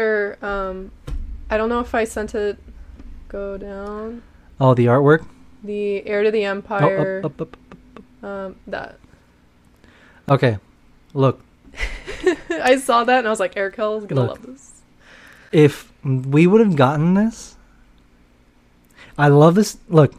Sure. Um, I don't know if I sent it. Go down. Oh, the artwork. The Heir to the Oh, Empire. up, up, up, up. Um, that. Okay, look. I saw that and I was like, Arakel is gonna Look. love this. If we would have gotten this, I love this. Look,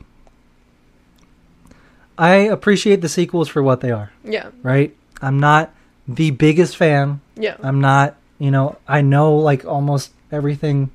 I appreciate the sequels for what they are. Yeah. Right? I'm not the biggest fan. Yeah. I'm not. You know, I know like almost everything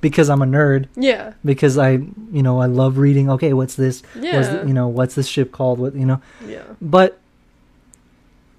because I'm a nerd. yeah. because I, you know, I love reading. Okay, what's this? What's Yeah. the- you know, what's this ship called? What you know? Yeah. But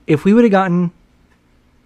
if we would have gotten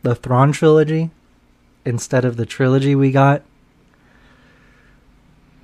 the Thrawn trilogy instead of the trilogy we got,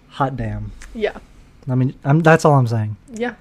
hot damn. Yeah. I mean, I'm, that's all I'm saying. Yeah.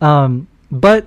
Um, but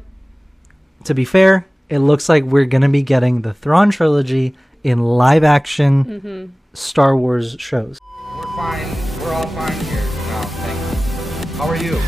to be fair, it looks like we're gonna be getting the Thrawn trilogy in live action Mm-hmm. Star Wars shows. We're fine. We're all fine here. No, thanks. How are you?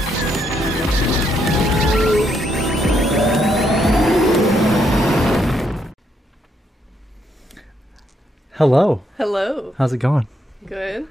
Hello, Hello. how's it going? Good.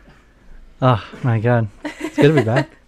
Oh my god, it's good to be back.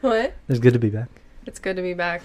What? It's good to be back. It's good to be back.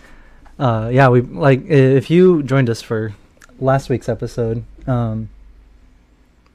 uh yeah we like if you joined us for last week's episode um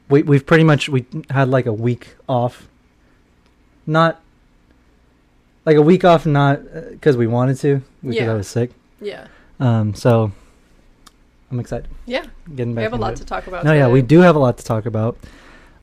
we we've pretty much we had like a week off not like a week off not because we wanted to because Yeah. i was sick Yeah. um so i'm excited Yeah. getting back We have a lot it. to talk about. no yeah we do have a lot to talk about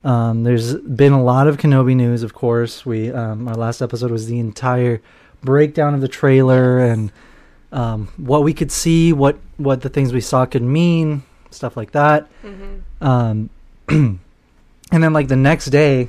um there's been a lot of kenobi news of course we um our last episode was the entire breakdown of the trailer and um what we could see what what the things we saw could mean stuff like that Mhm. um and then like the next day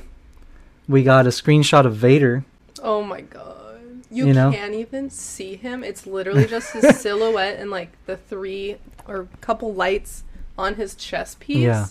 we got a screenshot of vader Oh my god. You, You know? can't even see him. It's literally just his silhouette and like the three or couple lights on his chest piece. Yeah.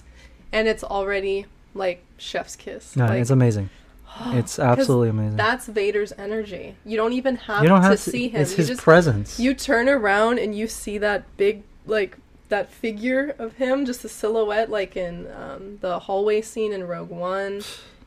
And it's already like chef's kiss. no like, it's amazing it's absolutely amazing That's Vader's energy. You don't even have, you don't to to see him. it's you his just presence you turn around and you see that big like that figure of him, just a silhouette like in um, the hallway scene in Rogue One,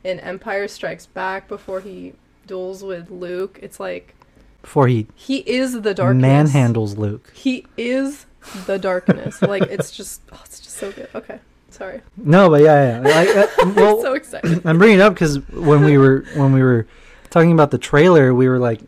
in Empire Strikes Back before he duels with Luke. It's like before he he is the darkness. manhandles luke He is the darkness. like it's just oh, it's just so good. Okay. Sorry. no but yeah yeah like, uh, well I'm so excited. I'm bringing it up because when we were when we were talking about the trailer, we were like,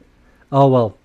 "Oh well."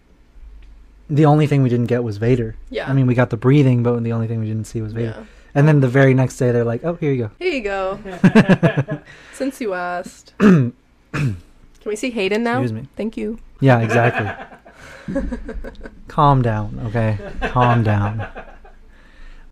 The only thing we didn't get was Vader. Yeah. I mean, we got the breathing, but the only thing we didn't see was Vader. Yeah. And then the very next day, they're like, "Oh, here you go." Here you go. Since you asked. Can we see Hayden now? Excuse me. Thank you. Yeah, exactly. Calm down, okay? Calm down.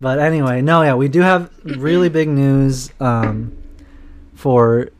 But anyway, no, yeah, we do have really big news um, for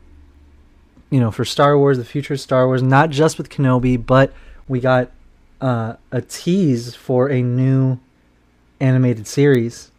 you know for Star Wars, the future of Star Wars, not just with Kenobi, but we got uh, a tease for a new animated series,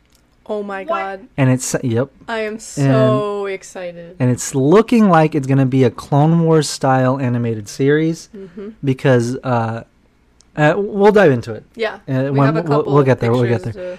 Oh my god. and it's yep, I am so excited. and it's looking like it's gonna be a Clone Wars style animated series hmm because uh, uh, we'll dive into it. Yeah. Uh, we when- have a we'll- couple we'll get there, we'll get pictures to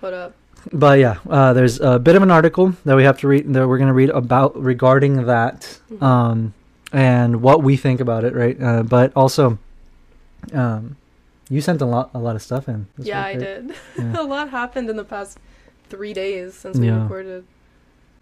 put up. But yeah, uh, there's a bit of an article that we have to read that we're going to read about regarding that Mhm. um, and what we think about it, right? Uh, but also, um, you sent a lot a lot of stuff in. yeah, week, I did. Yeah. a lot happened in the past three days since we Yeah. recorded.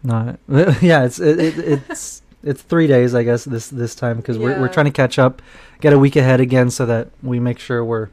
No, yeah, it's it, it, it's it's three days, I guess this this time because we're we're trying to catch up, get a week ahead again, so that we make sure we're,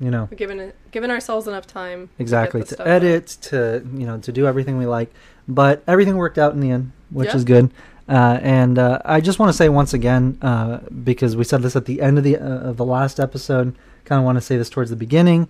you know, We're giving it, giving ourselves enough time. exactly to stuff edit to you know to do everything we like but everything worked out in the end which Yeah. is good uh, and uh, i just want to say once again uh, because we said this at the end of the uh, of the last episode kind of want to say this towards the beginning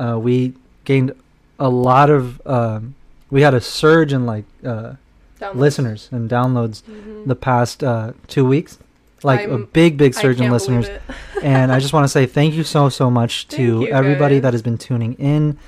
uh, we gained a lot of um, we had a surge in like uh, listeners and downloads Mhm. the past uh, two weeks like a I'm- big big surge in listeners and I just want to say thank you so so much to you, everybody guys. that has been tuning in.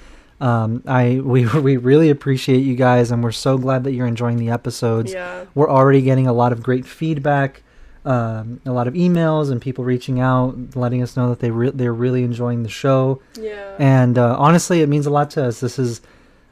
Um, I we we really appreciate you guys, and we're so glad that you're enjoying the episodes. yeah. We're already getting a lot of great feedback, um, a lot of emails, and people reaching out, letting us know that they re- they're really enjoying the show. Yeah. And uh, honestly, it means a lot to us. This is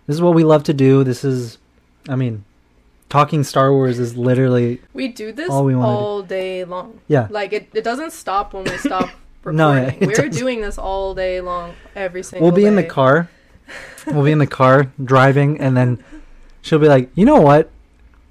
this is what we love to do. This is, I mean, talking Star Wars is literally We do this All all, we wanna do. day long. yeah. Like it, it doesn't stop when we stop recording. No, yeah, We're doesn't. doing this all day long, every single We'll be in the car. We'll be in the car driving, and then she'll be like, "You know what?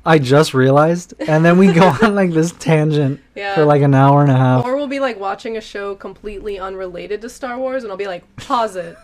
I just realized," and then we go on like this tangent Yeah. for like an hour and a half. Or we'll be like watching a show completely unrelated to Star Wars, and I'll be like, pause it.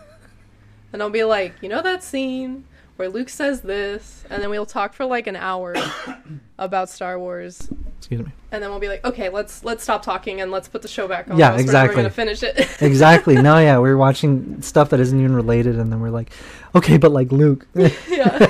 And I'll be like, you know that scene where Luke says this? And then we'll talk for like an hour about Star Wars. Excuse me. And then we'll be like, okay, let's let's stop talking and let's put the show back on. Yeah, else we're exactly. gonna finish it. Exactly. No, yeah, we're watching stuff that isn't even related, and then we're like, "Okay, but like Luke." yeah.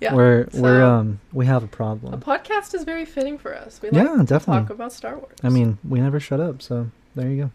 yeah. we're we're um we have a problem. A podcast is very fitting for us. We Yeah, like to definitely. talk about Star Wars. I mean, we never shut up, so there you go.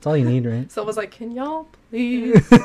That's all you need, right? So I was like, can y'all please stop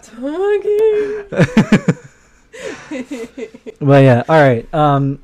talking? But yeah, all right. Um,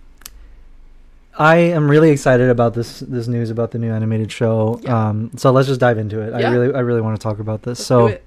I am really excited about this this news about the new animated show. Yeah. Um, so let's just dive into it. I really I really want to talk about this. Let's so, do it.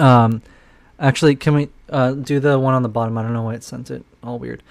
um, actually, can we uh, do the one on the bottom? I don't know why it sent it all weird.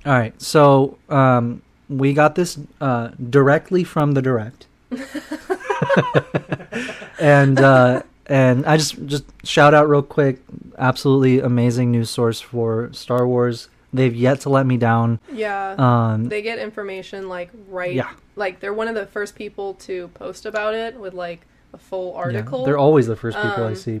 All right, so um, we got this uh, directly from the direct, and uh, and I just just shout out real quick. Absolutely amazing news source for Star Wars. They've yet to let me down. Yeah. Um, they get information like right. yeah, Like they're one of the first people to post about it with like a full article. Yeah, they're always the first people I Um, see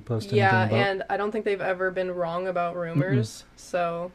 posting. Yeah, and I don't think they've ever been wrong about rumors. So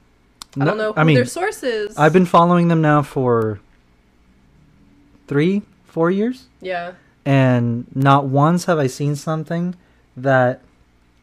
I No- don't know who I mean, their source is. I've been following them now for three, four years, Yeah. and not once have I seen something that,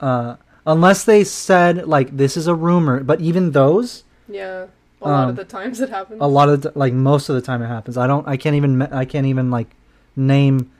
uh, unless they said like this is a rumor, but even those, Yeah. A lot Um, of the times it happens. a lot of the, like most of the time it happens. I don't, I can't even, I can't even like name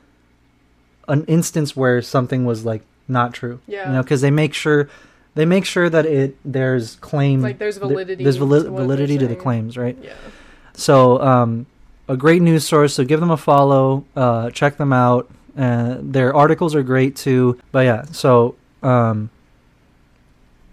an instance where something was like not true. Yeah. you know, because they make sure. They make sure that it there's claim Like, there's th- validity there's vali- to validity to the claims, right? Yeah. So, um, a great news source. So give them a follow. Uh, check them out. Uh, their articles are great too. But yeah, so um,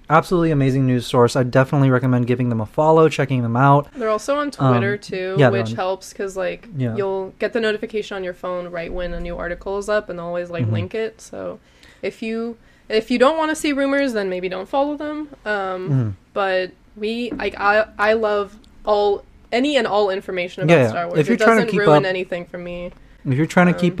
absolutely amazing news source. I definitely recommend giving them a follow, checking them out. They're also on Twitter Um, too, yeah, which on- helps because like Yeah. you'll get the notification on your phone right when a new article is up, and they'll always like Mhm. link it. So if you if you don't want to see rumors, then maybe don't follow them. Um, Mhm. But we like I I love all any and all information about Yeah. Star Wars. If you're it trying to doesn't keep ruin up- anything for me. If you're trying to Um, keep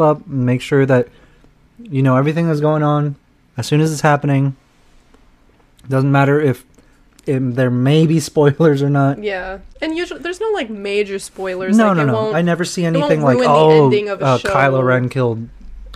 up, make sure that you know everything that's going on as soon as it's happening. Doesn't matter if, if there may be spoilers or not. Yeah, and usually there's no like major spoilers. No, like, no, no. I never see anything like, oh, ending of a uh, show." Kylo Ren killed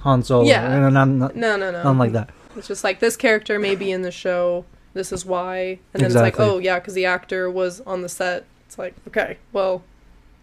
Han Solo. Yeah. I'm No, no, no. nothing like that. It's just like this character may be in the show. This is why, and then Exactly. it's like, oh yeah, because the actor was on the set. It's like, okay, well,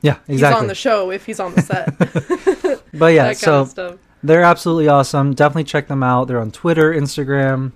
Yeah, exactly. he's on the show if he's on the set. but yeah, so they're absolutely awesome. Definitely check them out. They're on Twitter, Instagram.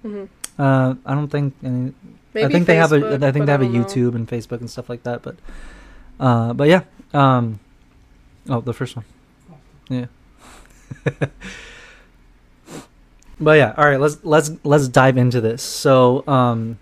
hmm Uh, I don't think any, Maybe I think they have a. Facebook, I think they have a don't know. YouTube and Facebook and stuff like that. But, uh, but yeah. Um, oh, the first one. Yeah. but yeah, all right. Let's let's let's dive into this. So, um,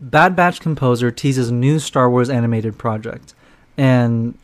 Bad Batch composer teases new Star Wars animated project, and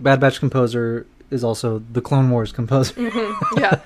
Bad Batch composer is also the Clone Wars composer. Mhm, Yeah,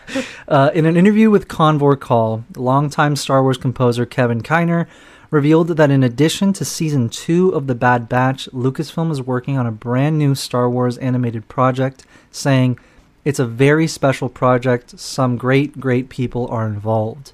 Uh, in an interview with Convor Call, longtime Star Wars composer Kevin Kiner revealed that in addition to season two of The Bad Batch, Lucasfilm is working on a brand new Star Wars animated project, saying, It's a very special project. Some great, great people are involved.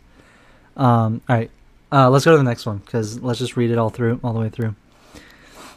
Um, all right, uh, let's go to the next one because let's just read it all through, all the way through.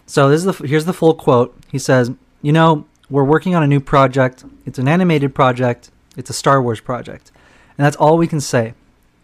So this is the here's the full quote. He says, "You know, we're working on a new project. It's an animated project. It's a Star Wars project, and that's all we can say.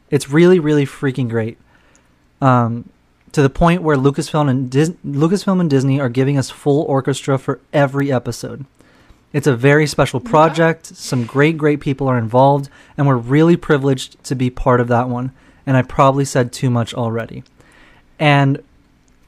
It's really, really freaking great. Um, to the point where Lucasfilm and Dis- Lucasfilm and Disney are giving us full orchestra for every episode. It's a very special project. Some great, great people are involved, and we're really privileged to be part of that one. And I probably said too much already. And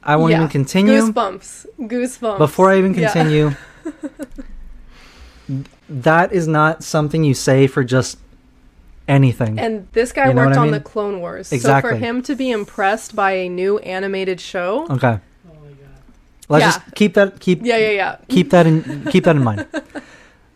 I won't Yeah. even continue. goosebumps, goosebumps. Before I even Yeah. continue, that is not something you say for just anything. And this guy You know worked on mean? the Clone Wars. So for him to be impressed by a new animated show, okay, Oh let's Yeah. just keep that keep yeah, yeah, yeah. keep that in keep that in mind.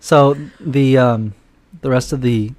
So the um, the rest of the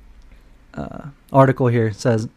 uh, article here says,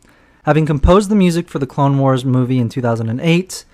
having composed the music for the Clone Wars movie in 2008,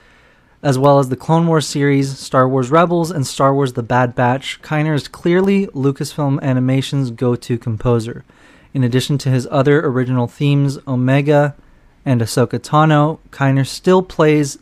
as well as the Clone Wars series, Star Wars Rebels, and Star Wars: The Bad Batch, Kiner is clearly Lucasfilm Animation's go-to composer. In addition to his other original themes, Omega and Ahsoka Tano, Kiner still plays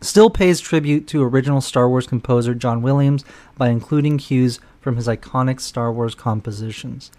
still pays tribute to original Star Wars composer John Williams by including cues from his iconic Star Wars compositions.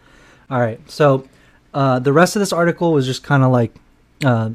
All right, so uh, the rest of this article was just kind of like uh,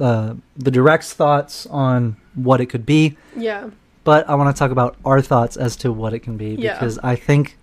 uh, the direct's thoughts on what it could be, Yeah. but I want to talk about our thoughts as to what it can be Yeah. because I think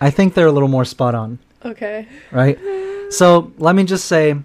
I think they're a little more spot on, Okay. right? So let me just say,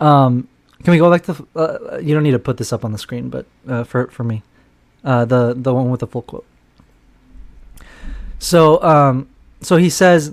um, can we go back to? Uh, you don't need to put this up on the screen, but uh, for for me, uh, the the one with the full quote. So um, so he says,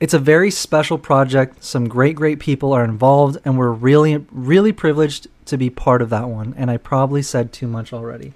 it's a very special project. Some great great people are involved, and we're really really privileged to be part of that one. And I probably said too much already.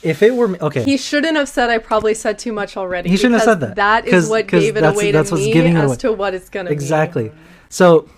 If it were me, okay, He shouldn't have said I probably said too much already. He shouldn't have said that. That is what gave it away that's to what's me giving it as away. to what it's gonna Exactly. So,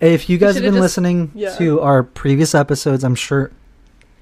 if you guys have been just- listening yeah. to our previous episodes, I'm sure,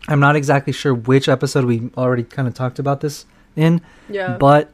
I'm not exactly sure which episode we already kind of talked about this in. Yeah. but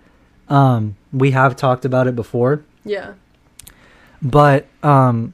um, we have talked about it before. yeah. But um,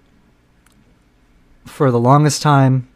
for the longest time,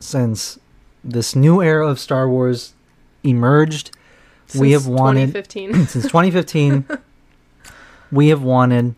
since this new era of Star Wars emerged, we have wanted 2015. since 2015 we have wanted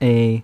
a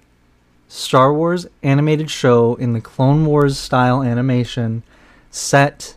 Star Wars animated show in the Clone Wars style animation set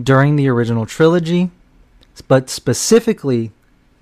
during the original trilogy but specifically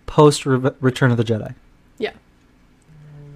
post Re- Return of the Jedi. Yeah.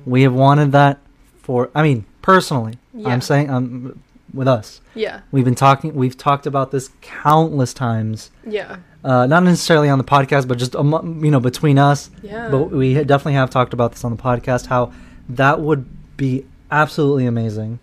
We have wanted that for I mean personally Yeah. I'm saying um with us. yeah. We've been talking we've talked about this countless times Yeah. uh, not necessarily on the podcast, but just amo- you know between us. Yeah. But we definitely have talked about this on the podcast. How that would be absolutely amazing,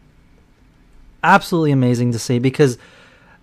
absolutely amazing to see because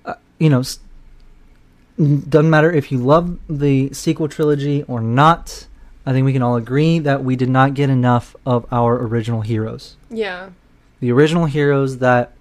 uh, you know s- doesn't matter if you love the sequel trilogy or not. I think we can all agree that we did not get enough of our original heroes. yeah. The original heroes that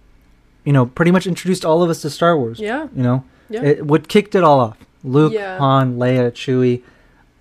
you know pretty much introduced all of us to Star Wars. Yeah. You know, Yeah. it what kicked it all off. Luke, Yeah. Han, Leia, Chewie,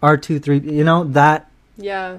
R two, three. You know that yeah.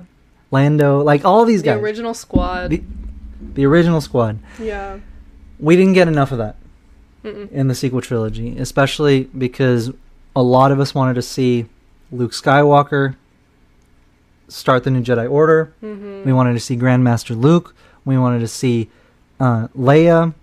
Lando, like all these The guys, The original squad. the, the original squad. yeah. We didn't get enough of that Mm-mm. in the sequel trilogy, especially because a lot of us wanted to see Luke Skywalker start the new Jedi Order. Mm-hmm. We wanted to see Grandmaster Luke. We wanted to see uh, Leia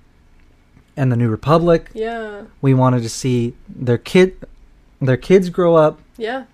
and the New Republic. Yeah. We wanted to see their kid, their kids grow up. Yeah.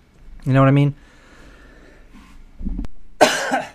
You know what I mean?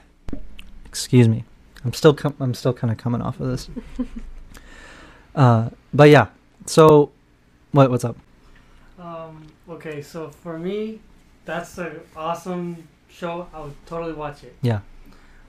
Excuse me. I'm still com- I'm still kind of coming off of this. uh, but yeah. So, what what's up? Um, okay, so for me, that's an awesome show. I would totally watch it. Yeah.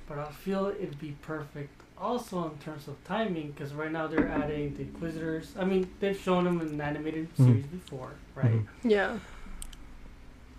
But I feel it'd be perfect also in terms of timing because right now they're adding the Inquisitors. I mean, they've shown them in an animated Mhm. series before, right? Mhm. Yeah.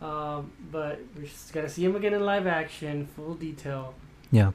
Um, but we just gotta see them again in live action, full detail. Yeah.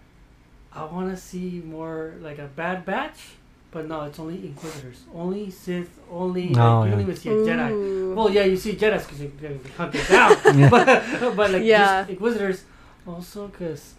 I want to see more like a Bad Batch, but no, it's only Inquisitors, only Sith, only like, Oh, you yeah. don't even see a Jedi. Well, yeah, you see Jedi's because you can hunt it down, Yeah. but, but like Yeah. just Inquisitors, also because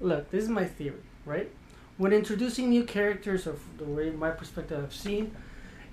look, this is my theory, right? When introducing new characters, or the way my perspective I've seen,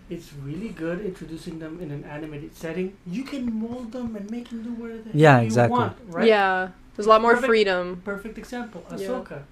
it's really good introducing them in an animated setting. You can mold them and make them do whatever Yeah, you exactly. want, right? Yeah. There's a lot more Perfect. freedom. Perfect example. Yeah. Ahsoka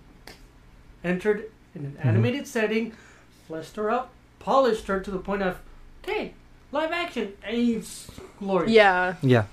entered in an Mhm. animated setting, fleshed her up, polished her to the point of, okay, live action, and it's glorious. Yeah. Yeah.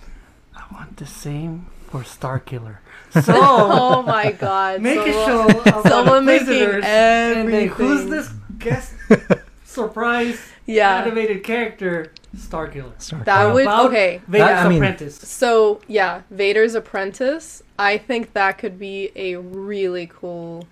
I want the same for Starkiller. oh So my god. make a show about Someone making Inquisitors, and who's this guest surprise Yeah. animated character? Starkiller. Star That would About- okay. Vader's I mean- apprentice. So yeah, Vader's apprentice. I think that could be a really cool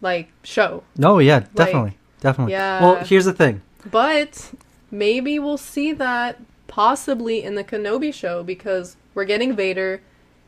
like show. Oh yeah, definitely, definitely. yeah. Well, here's the thing. But maybe we'll see that possibly in the Kenobi show because we're getting Vader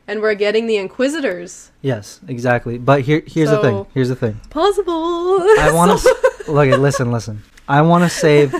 and we're getting the Inquisitors. Yes, exactly. But here, here's the thing. Here's the thing. Possible. I want to look. at Listen, listen. I want to save.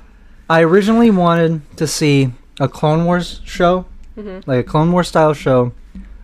I originally wanted to see a Clone Wars show, hmm like a Clone Wars style show,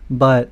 but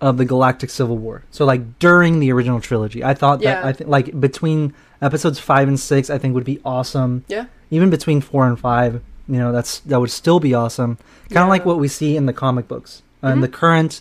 of the Galactic Civil War. So like during the original trilogy, I thought that Yeah. I think like between episodes five and six, I think would be awesome. Yeah. Even between four and five, you know, that's that would still be awesome. Kind of Yeah. like what we see in the comic books and Mhm. the current,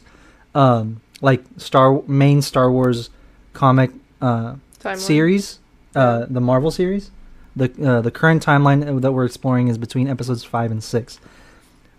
um, like Star main Star Wars comic uh, series, uh, the Marvel series. The uh, the current timeline that we're exploring is between episodes five and six,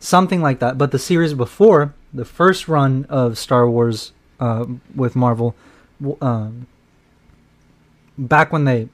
something like that. But the series before, the first run of Star Wars uh, with Marvel, um, back when they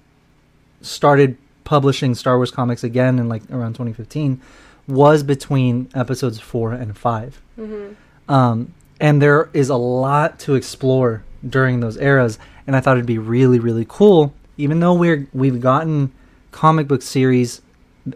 started publishing Star Wars comics again in like around 2015, was between episodes four and five. Mhm. Um, and there is a lot to explore during those eras, and I thought it'd be really, really cool. Even though we're we've gotten comic book series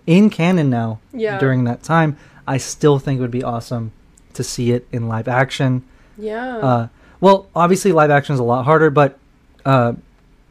in canon now Yeah. during that time, I still think it would be awesome to see it in live action. Yeah. Uh, well, obviously live action is a lot harder, but uh,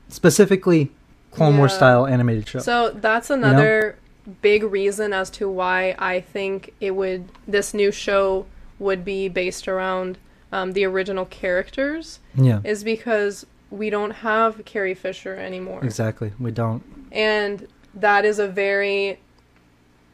specifically Clone Wars style animated show. So that's another big reason as to why I think it would this new show would be based around um, the original characters yeah, is because we don't have Carrie Fisher anymore, exactly. We don't. and that is a very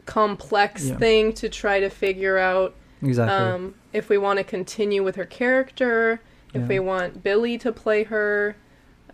complex Yeah. thing to try to figure out Exactly. um, if we want to continue with her character, if Yeah. we want Billie to play her,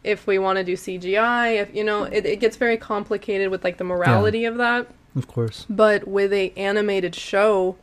if we want to do CGI, if you know, it, it gets very complicated with like the morality of that. of course. But with a animated show,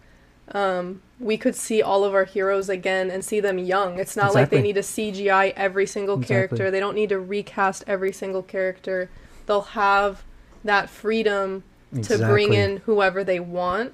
um, we could see all of our heroes again and see them young. It's not like they need to CGI every single Exactly. character. They don't need to recast every single character. They'll have that freedom to bring in whoever they want.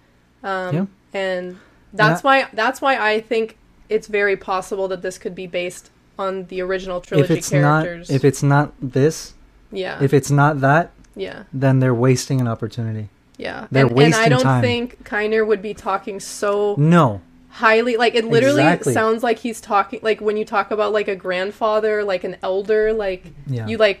Um, Yeah. And that's why that's why I think it's very possible that this could be based on the original trilogy if it's not if it's not this, yeah, if it's not that, yeah, then they're wasting an opportunity. yeah. They're and, and I don't time. think Kiner would be talking so No, highly like it literally Exactly. sounds like he's talking like when you talk about like a grandfather like an elder like yeah, you like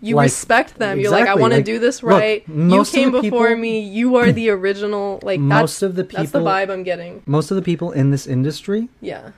you Like- respect them. You're like i want to like, do this look, right. You came before people- me. You are the original like most that's of the people, that's the vibe i'm getting. most of the people in this industry yeah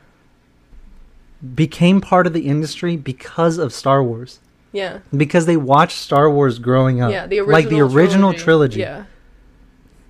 became part of the industry because of Star Wars. yeah Because they watched Star Wars growing up. yeah the original like the original trilogy. yeah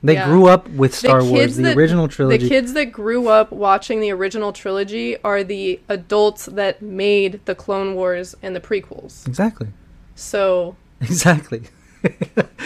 They yeah. grew up with Star Wars, the that- original trilogy. the kids that grew up watching the original trilogy are the adults that made the clone wars and the prequels exactly. so Exactly.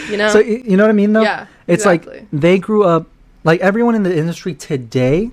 you know So you know what I mean though? yeah It's exactly. like they grew up like everyone in the industry today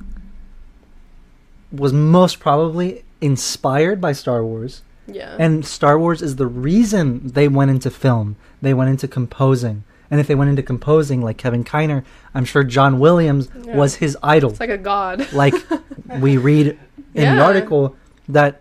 was most probably inspired by Star Wars. yeah And Star Wars is the reason they went into film. They went into composing. And if they went into composing like Kevin Kiner, I'm sure John Williams Yeah. was his idol. it's like a god like we read in the article that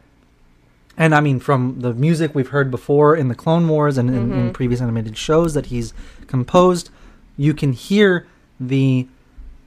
and I mean from the music we've heard before in the Clone Wars and in, in Mhm. previous animated shows that he's composed, you can hear the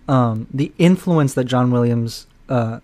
um, the influence that John Williams uh,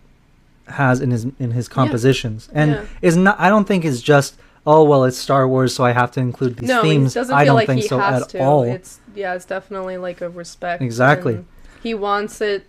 has in his in his compositions, and Yeah. is not. I don't think is just oh well, it's Star Wars, so I have to include these no, themes. he doesn't I feel don't like think he so has at to. all. It's yeah, it's definitely like a respect. Exactly. He wants it.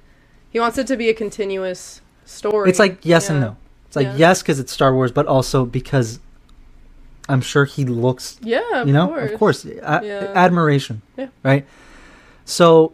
He wants it to be a continuous story. It's like yes and no. It's like Yeah. yes because it's Star Wars, but also because I'm sure he looks Yeah, you know course. of course a- Yeah. admiration Yeah. right so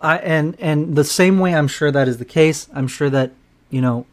i and and the same way i'm sure that is the case i'm sure that you know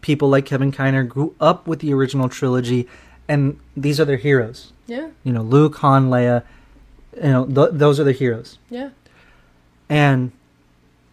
people like kevin kiner grew up with the original trilogy and these are their heroes. Yeah, you know luke han leia you know th- those are the heroes. Yeah, and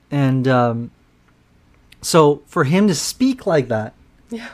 and um so for him to speak like that yeah,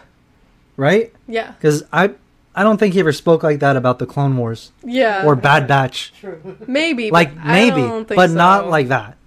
right? Yeah, because i i don't think he ever spoke like that about the clone wars yeah. or bad batch. True. maybe, but like I maybe don't think but so. not like that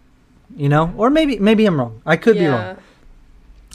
you know or maybe maybe i'm wrong i could be wrong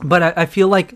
but I, I feel like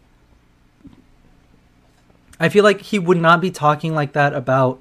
I feel like he would not be talking like that about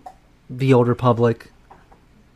the Old Republic.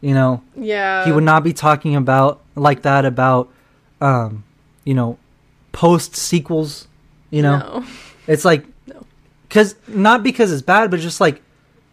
You know, Yeah. he would not be talking about like that about, um, you know, post sequels. You know, No. it's like, No. because not because it's bad, but just like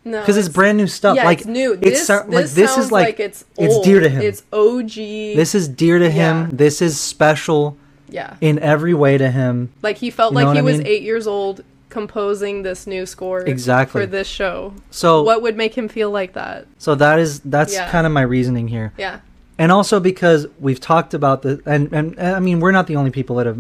No. because it's brand new stuff. Yeah, like it's new. it's This, so- like, this, this is like- like, it's it's dear to him. It's OG. this is dear to him. Yeah. This is special yeah. in every way to him. Like he felt You like he was mean? eight years old composing this new score Exactly. for this show. So What would make him feel like that? so that is that's Yeah. kind of my reasoning here. Yeah. and also because we've talked about the and, and and I mean we're not the only people that have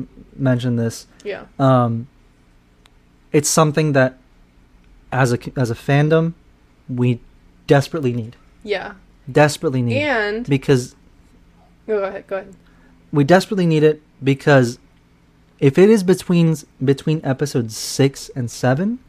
mentioned this. Yeah. Um, it's something that as a as a fandom we desperately need, Yeah. desperately need And because go ahead. Go ahead. we desperately need it because if it is between between episodes six and seven,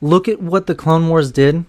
look at what the Clone Wars did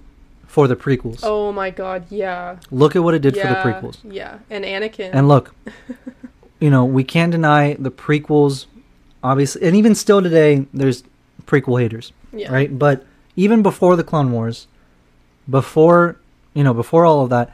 for the prequels. Oh my God. Yeah. Look at what it did yeah. for the prequels. Yeah. And Anakin. And look, you know, we can't deny the prequels, obviously, and even still today, there's prequel haters, yeah. right? But even before the Clone Wars, before you know, before all of that,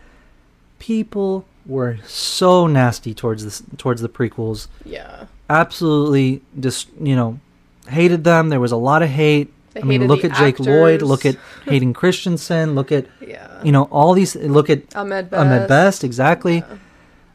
people were so nasty towards this towards the prequels. Yeah. Absolutely, just you know, hated them. There was a lot of hate. I mean, look at Jake Lloyd. Look at Hayden Christensen. Look at Yeah. you know all these. Look at Ahmed Best. Ahmed Best. Exactly. Yeah.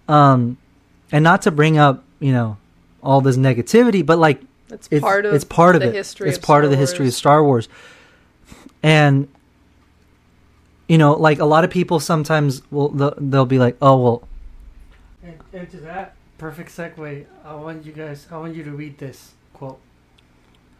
um and not to bring up you know all this negativity but like It's, it's part of it's part of the it history. it's of part of the Star history of star wars and you know like a lot of people sometimes will they'll, they'll be like oh well And, and to that perfect segue, I want you guys, I want you to read this quote.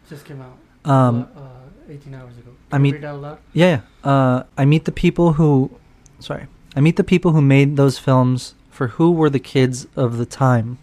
Just came out um uh, 18 hours ago. I Can you mean- read out loud. yeah yeah. uh i meet the people who sorry i meet the people who made those films for who were the kids of the time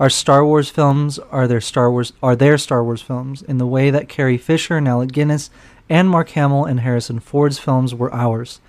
our Star Wars films are their Star Wars are their Star Wars films in the way that Carrie Fisher and Alec Guinness and Mark Hamill and Harrison Ford's films were ours.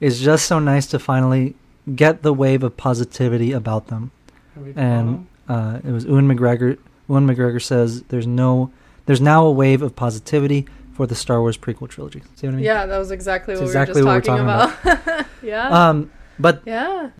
It's just so nice to finally get the wave of positivity about them. Can you read the And uh, it was Ewan McGregor. Ewan McGregor says there's no there's now a wave of positivity for the Star Wars prequel trilogy. See what I mean? Yeah, that was exactly what exactly we were what just we're talking, about. yeah. Um, but yeah.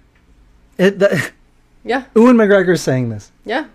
it, the, Yeah. Ewan McGregor is saying this. Yeah.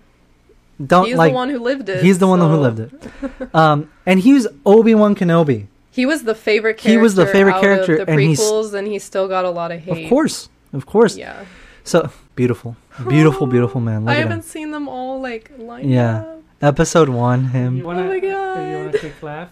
Don't He's like the one who lived it. he's the one who lived it. Um, and he was Obi Wan Kenobi. He was the favorite character. He was the favorite out character, of the and he's- prequels, and he still got a lot of hate. Of course, of course. Yeah. So beautiful, beautiful, beautiful man. Look I haven't him. seen them all like lined Yeah. up. Episode one, You him. wanna, Oh my If you God. want a quick laugh,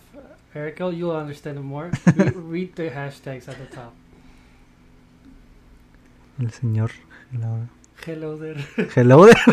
Erica, you'll understand it more. Re- read the hashtags at the top. El señor. Hello. Hello there. Hello there.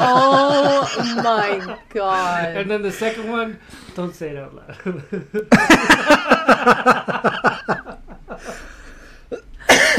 Oh my god. and then the second one, don't say it out loud.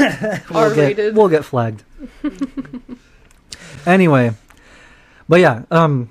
we'll get, R-rated. we'll get flagged. anyway, but yeah, um,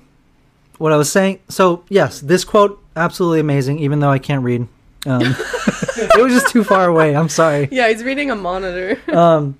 what I was saying. So yes, this quote absolutely amazing. Even though I can't read, um, it was just too far away. I'm sorry. Yeah, he's reading a monitor. Um,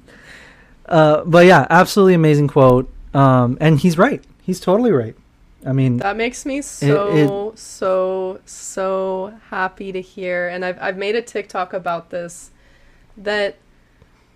uh, but yeah, absolutely amazing quote. Um, and he's right. He's totally right. I mean, That makes me so so so happy to hear. And I've I've made a TikTok about this that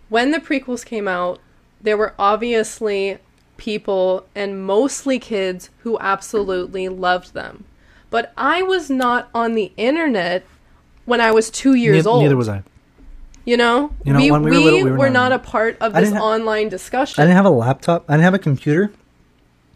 when the prequels came out, there were obviously people and mostly kids who absolutely loved them. But I was not on the internet when I was 2 years neith- old. neither was I. You know? You know, when we were little, we were were not not a part of this ha- online discussion. I didn't have a laptop. I didn't have a computer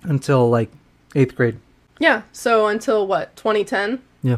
until like eighth grade. Yeah. So until what, 2010? Yeah.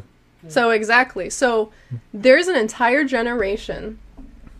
So exactly. So there's an entire generation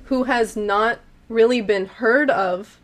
who has not really been heard of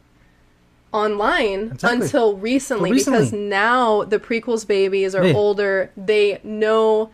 online Exactly. until recently, recently. because now the prequels babies are Yeah. older. They know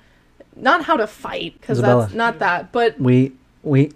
not how to fight because that's not that, but We we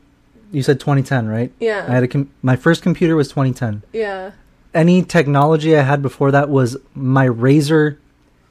you said 2010, right? yeah, I had a com- my first computer was 2010. yeah, Any technology I had before that was my Razor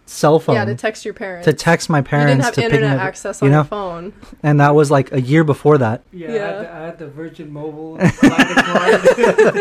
cell phone yeah. To text your parents. to text my parents. you didn't have to internet up, access you on know? your phone. and that was like a year before that. Yeah, I, had the, I had the Virgin Mobile. card.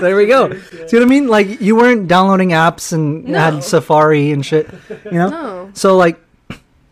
there we go. Yeah. See what I mean? Like you weren't downloading apps and No. had Safari and shit, you know? No. So like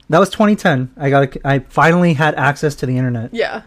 that was 2010. I got a, I finally had access to the internet. Yeah.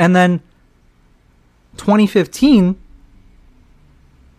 And then 2015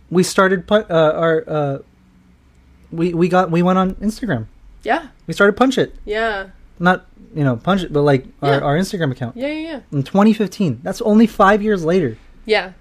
we started uh, our uh, we we got we went on Instagram. Yeah. We started Punch It. Yeah. Not, you know, Punch It, but like our, Yeah. our Instagram account. Yeah. Yeah. Yeah. In 2015. That's only 5 years later. Yeah.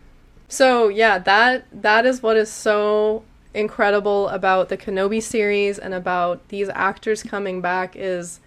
So yeah, that that is what is so incredible about the Kenobi series and about these actors coming back is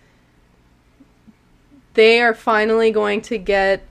they are finally going to get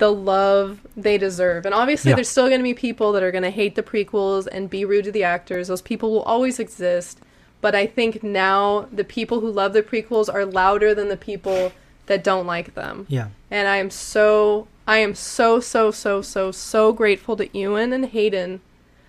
the love they deserve. And obviously Yeah. there's still going to be people that are going to hate the prequels and be rude to the actors. Those people will always exist. But I think now the people who love the prequels are louder than the people that don't like them Yeah. and I am so I am so so so so so grateful to Ewan and Hayden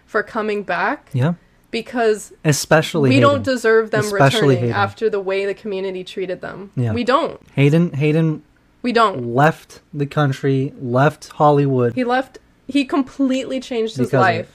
for coming back Yeah. because Especially we Hayden. don't deserve them Especially returning Hayden. after the way the community treated them. Yeah. We don't. Hayden Hayden We don't. left the country, left Hollywood, He left he completely changed his life.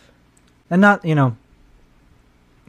and not you know.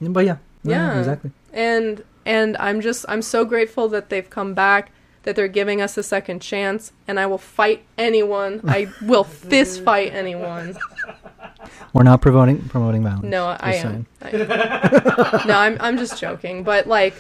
But yeah, Yeah. exactly. And and I'm just I'm so grateful that they've come back, that they're giving us a second chance, and I will fight anyone. I will fist fight anyone. We're not promoting promoting violence. No, I am. I- no, I'm I'm just joking. But like,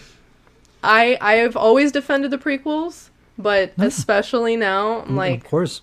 I I have always defended the prequels, but especially now, I'm Mm, like, of course.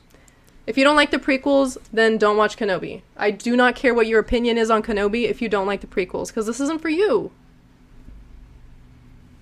if you don't like the prequels, then don't watch Kenobi. I do not care what your opinion is on Kenobi if you don't like the prequels, because this isn't for you.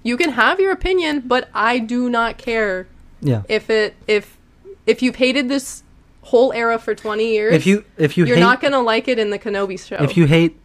You can have your opinion, but I do not care Yeah. if it if if you've hated this whole era for 20 years. If you if you you're hate not gonna like it in the Kenobi show if you hate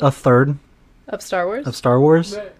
a third of Star Wars. of Star Wars, But, yeah. I don't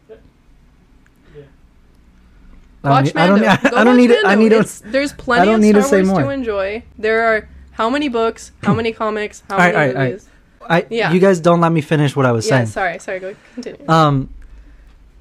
Watch I don't, Mando. need- Go I don't need it. I need to. It's- There's plenty I don't of to Star say Wars to enjoy. There are how many books? How many comics? How many alright, alright. movies? I, Yeah. You guys don't let me finish what I was Yeah, saying. sorry, sorry. Go continue. Um.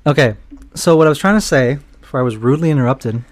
Okay, so what I was trying to say before I was rudely interrupted,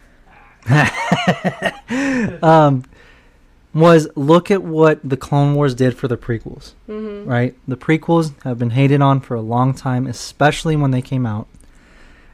um, was look at what the Clone Wars did for the prequels. hmm Right, the prequels have been hated on for a long time, especially when they came out,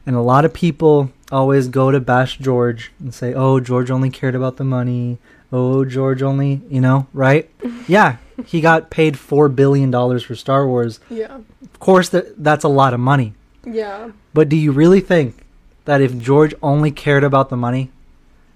and a lot of people always go to bash George and say, "Oh, George only cared about the money." Oh, George only, you know, right? yeah, he got paid four billion dollars for Star Wars. Yeah, Of course, that that's a lot of money. yeah. But do you really think that if George only cared about the money,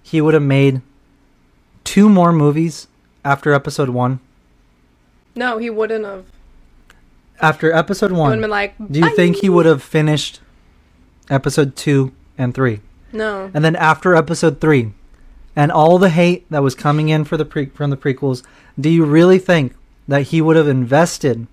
he would have made two more movies after episode one? No, he wouldn't have. After episode He would have one, been like, do you think he would have finished episode two and three? No. And then after episode three, and all the hate that was coming in for the pre- from the prequels, do you really think that he would have invested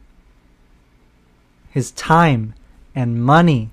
his time and money,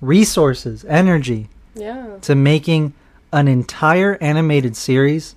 resources, energy Yeah. to making an entire animated series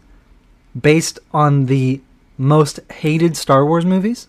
based on the most hated Star Wars movies?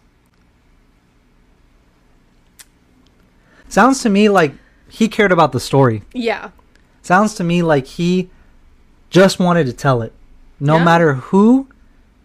Sounds to me like he cared about the story. Yeah. Sounds to me like he just wanted to tell it. No Yeah. matter who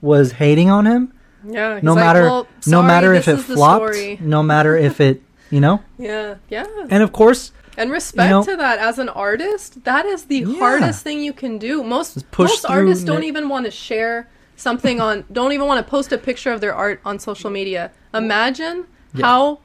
was hating on him, Yeah. No like, matter "Well, no matter if it it flopped, no matter if it, you know. Yeah. Yeah. And of course, And respect know- to that as an artist, that is the Yeah. hardest thing you can do. Most most artists don't even want to share something on don't even want to post a picture of their art on social media. Imagine Yeah. how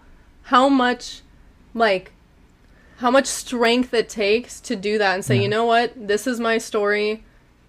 how much like how much strength it takes to do that and say, Yeah. "You know what? This is my story.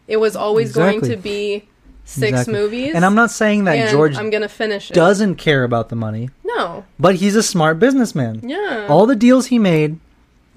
It was always going to be six Exactly. movies." and I'm not saying that George I'm to finish it. doesn't care about the money, No. but he's a smart businessman. Yeah. All the deals he made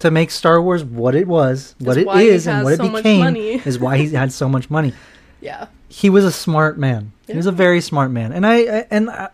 to make Star Wars what it was, what it is, and what it so much became is why he had so much money. yeah. He was a smart man. He was a very smart man, and I, I and I,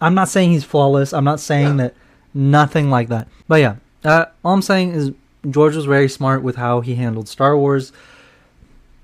I'm not saying he's flawless. I'm not saying that nothing like that. But yeah, uh, all I'm saying is George was very smart with how he handled Star Wars.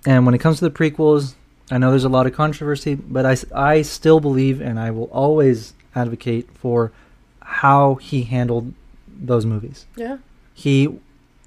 And when it comes to the prequels, I know there's a lot of controversy, but I, I still believe and I will always advocate for how he handled those movies. Yeah. He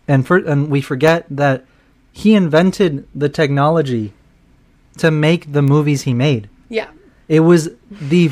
and for and we forget that he invented the technology to make the movies he made. It was the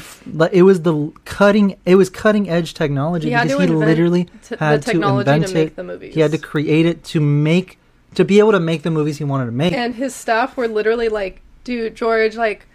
it was the cutting it was cutting edge technology He because he literally T- had to invent to make it. the movies. he had to create it to make to be able to make the movies he wanted to make. And his staff were literally like, dude, George, like,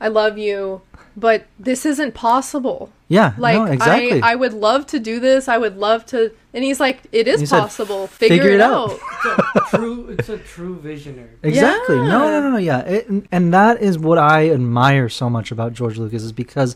I love you, but this isn't possible. yeah, Like, no, exactly. I, I would love to do this. I would love to. And he's like, it is He said, possible. Figure, "Figure it it out. out." It's a true. It's a true visionary. Exactly. No, no, no, no. Yeah, it, and that is what I admire so much about George Lucas is because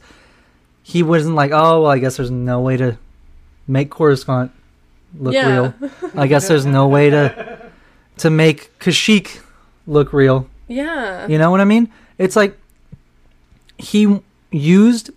he wasn't like, oh, well, I guess there's no way to make Coruscant look Yeah. real. I guess there's no way to to make Kashyyyk look real. yeah. You know what I mean? It's like he used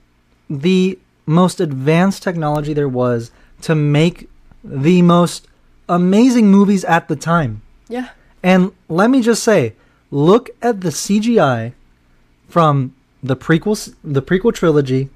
the most advanced technology there was to make the most amazing movies at the time. Yeah. And let me just say, look at the CGI from the prequels, the prequel trilogy,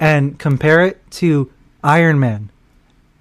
and compare it to Iron Man,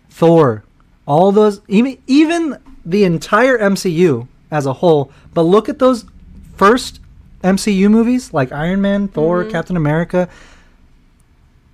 Thor, all those, even even the entire MCU as a whole. But look at those first MCU movies like Iron Man, Thor, Mhm. Captain America.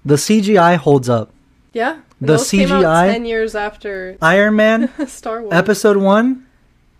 The CGI holds up. Yeah. The Those CGI 10 years after Iron Man Star Wars. episode one,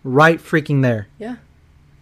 right freaking there. Yeah.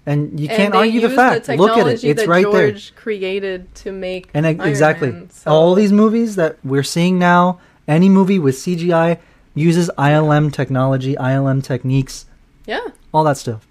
And you can't they argue the fact. The Look at it; it's right there. Created to make And Iron exactly, Man, so- all these movies that we're seeing now, any movie with CGI uses ILM technology, ILM techniques, Yeah. all that stuff.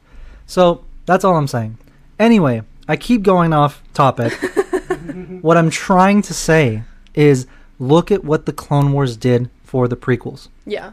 So that's all I'm saying. Anyway, I keep going off topic. what I'm trying to say is, look at what the Clone Wars did for the prequels. Yeah.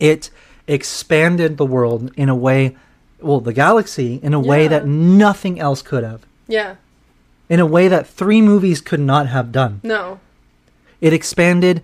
it expanded the world in a way well the galaxy in a way that nothing else could have Yeah. in a way that three movies could not have done No. it expanded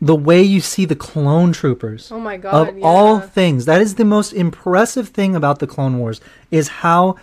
the way you see the clone troopers Oh my god. of yeah. all things that is the most impressive thing about the clone wars is how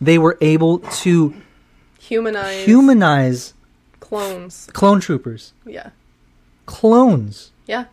they were able to humanize humanize clones. clone troopers Yeah. clones Yeah.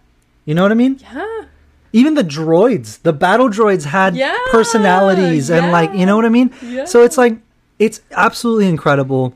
you know what i mean Yeah. even the droids the battle droids had Yeah, personalities and like you know what i mean Yeah. so it's like it's absolutely incredible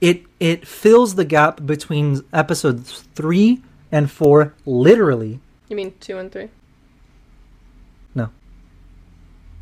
it it fills the gap between episodes 3 and 4 literally You mean two and three? No.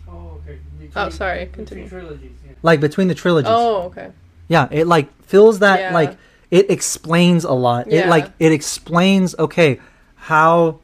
Oh, okay. Between, Oh, sorry, Between continue. trilogies. Yeah. like between the trilogies Oh, okay. Yeah it like fills that Yeah. like it explains a lot. It like it explains okay how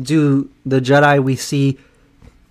do the jedi we see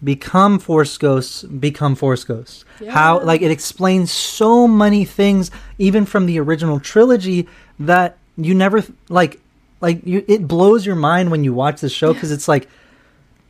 become force ghosts become force ghosts? How like it explains so many things even from the original trilogy that you never like like you it blows your mind when you watch the show because it's like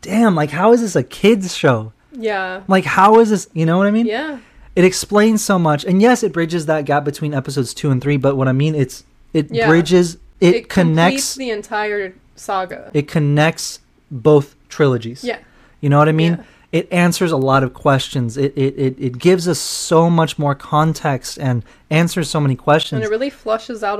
damn like how is this a kids show? Yeah. like how is this you know what i mean? Yeah. It explains so much and yes it bridges that gap between episodes two and three but what i mean it's it Yeah. bridges it, It, connects the entire saga. it connects both trilogies yeah. you know what i mean Yeah. it answers a lot of questions it, it it it gives us so much more context and answers so many questions And it really flushes out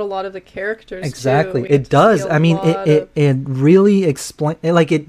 a lot of the characters. exactly it does I mean it it, of- it really explain it, like it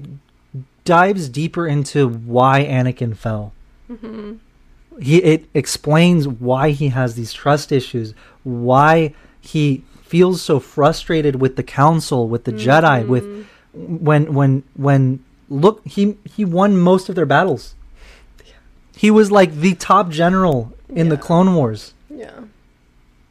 dives deeper into why anakin fell Mhm. He it explains why he has these trust issues why he feels so frustrated with the council with the jedi mm-hmm. with when when when look he he won most of their battles. He was like the top general in the clone wars. Yeah.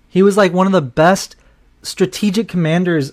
he was like one of the best strategic commanders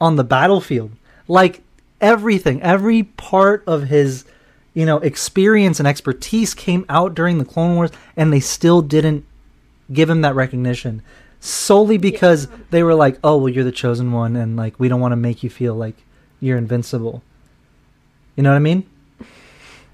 on the battlefield. Like everything, every part of his, you know, experience and expertise came out during the Clone Wars and they still didn't give him that recognition solely because Yeah. they were like, "Oh, well you're the chosen one and like we don't want to make you feel like you're invincible." You know what I mean?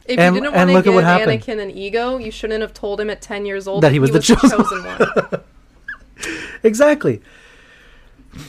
If And- you didn't want look to at what give happened. Anakin an ego, you shouldn't have told him at 10 years old That he was the chosen one. Exactly.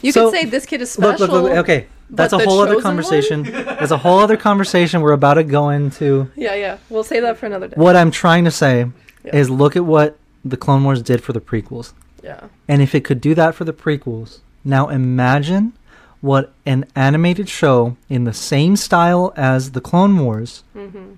You So- could say this kid is special. Look, look, look, okay. That's but a whole other conversation. That's a whole other conversation we're about to go into. Yeah, yeah. We'll say that for another day. What I'm trying to say Yeah. is look at what the Clone Wars did for the prequels. Yeah. And if it could do that for the prequels, now imagine what an animated show in the same style as the Clone Wars, hmm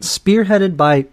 spearheaded by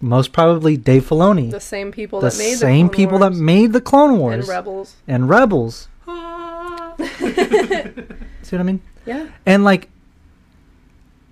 most probably Dave Filoni, The same people the that made same the Clone people that Wars made the Clone Wars and Rebels. and Rebels. See what I mean? Yeah. And like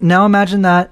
now imagine that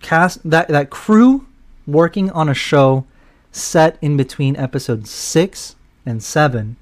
cast that that crew working on a show set in between episodes 6 and 7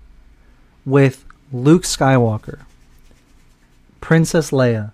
with Luke Skywalker, Princess Leia,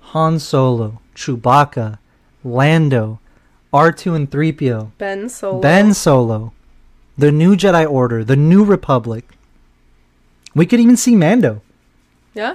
Han Solo, Chewbacca, Lando, R2 and 3PO, Ben Solo. Ben Solo, the new Jedi Order, the new Republic. We could even see Mando. Yeah.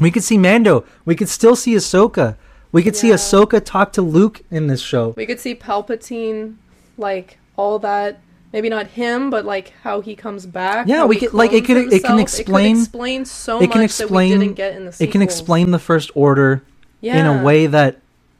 We could see Mando. We could still see Ahsoka. We could see Yeah. Ahsoka talk to Luke in this show. We could see Palpatine, like all that. Maybe not him, but like how he comes back. Yeah, we could- like, it could- it can explain- It explain so it can much explain- that we didn't get in the sequels. It can explain the First Order yeah. in a way that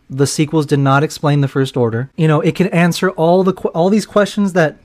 the sequels did not explain the First Order. You know, it can answer all the all these questions that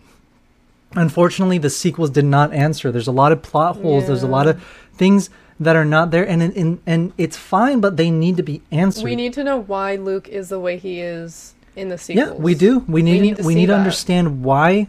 unfortunately the sequels did not answer. There's a lot of plot holes. There's a lot of things that are not there, and and and it's fine, but they need to be answered. We need to know why Luke is the way he is in the sequels. Yeah, we do. We need we need need to to, see that. understand why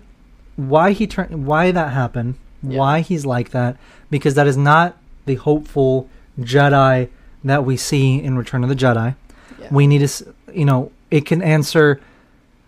why he turned why that happened, Yeah. why he's like that because that is not the hopeful Jedi that we see in Return of the Jedi. Yeah. We need to you know, it can answer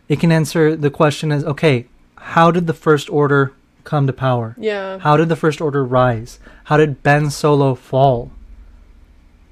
it can answer the question as okay, how did the first order come to power? Yeah. How did the first order rise? How did Ben Solo fall?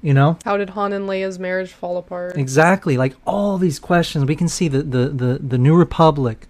You know? How did Han and Leia's marriage fall apart? Exactly, like all these questions, we can see the the the, the new republic,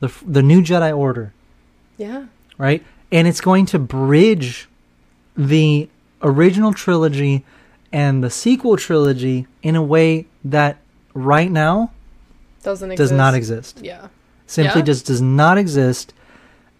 the the new Jedi Order, Yeah. right? And it's going to bridge the original trilogy and the sequel trilogy in a way that right now Doesn't exist. does not exist. Yeah. Simply Yeah. just does not exist.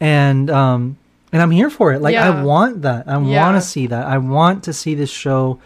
And um and I'm here for it. Like I want that. I Yeah. want to see that. I want to see this show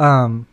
um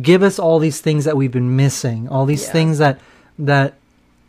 give us all these things that we've been missing. All these Yeah. things that that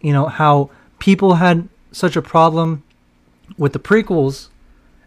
you know how people had such a problem with the prequels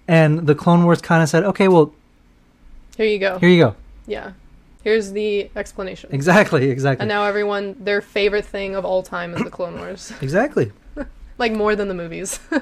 and the Clone Wars kind of said, "Okay, well, Here you go. here you go." Yeah. Here's the explanation. Exactly, exactly. And now everyone, their favorite thing of all time is the Clone Wars. exactly. like more than the movies.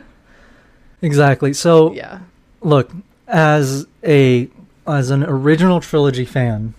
Exactly. So yeah. look as a as an original trilogy fan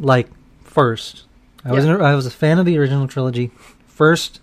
like first i was Yeah. an, i was a fan of the original trilogy first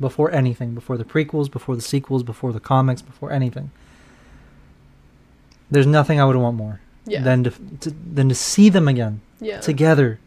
before anything before the prequels before the sequels before the comics before anything there's nothing i would want more Yeah. than to, to than to see them again yeah. together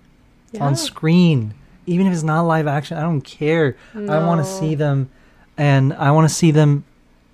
yeah. on screen even if it's not live action i don't care I want to see them, and I want to see them,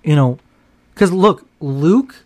you know, because look, Luke,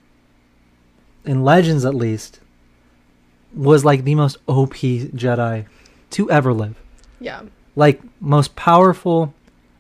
in Legends at least, was like the most OP Jedi to ever live. Yeah. Like most powerful,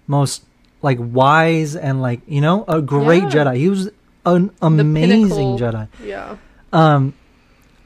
most like wise, and like you know a great Yeah. Jedi. He was an amazing. Jedi. Yeah. Um,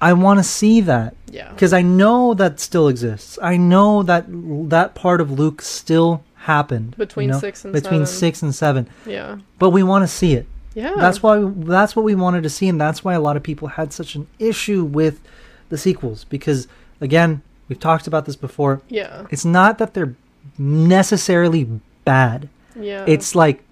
I want to see that Yeah. because I know that still exists. I know that that part of Luke still happened you Between know, six and between seven. six and seven. Yeah. But we want to see it. Yeah. That's why that's what we wanted to see, and that's why a lot of people had such an issue with the sequels because, again, we've talked about this before. Yeah. It's not that they're necessarily bad. Yeah. It's like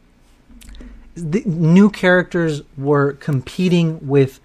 the new characters were competing with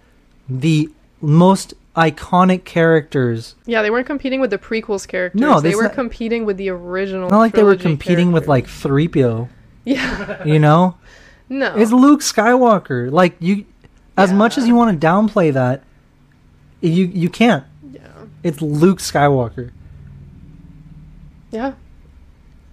the most iconic characters yeah, they weren't competing with the prequels characters. No, they were not- competing with the original. not like they were competing with like characters. 3PO, Yeah. you know? No. It's Luke Skywalker. Like you as much as you want to downplay that, you you can't. yeah. It's Luke Skywalker. Yeah.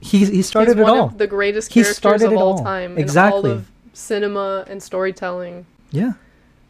He he started He's it one all. of the greatest He characters started of it all all. time Exactly. in all of cinema and storytelling. yeah,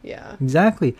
Yeah. exactly.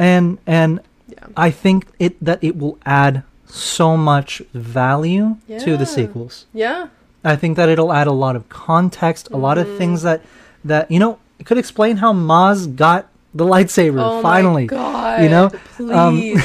And and Yeah. I think it that it will add so much value to the sequels. Yeah. I think that it'll add a lot of context, a lot of Mm-hmm. things that that you know, it could explain how Maz got the lightsaber Oh finally. god. you know, um, Please.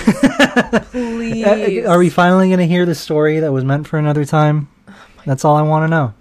Please. Uh, Are we finally going to hear the story that was meant for another time? That's all I want to know.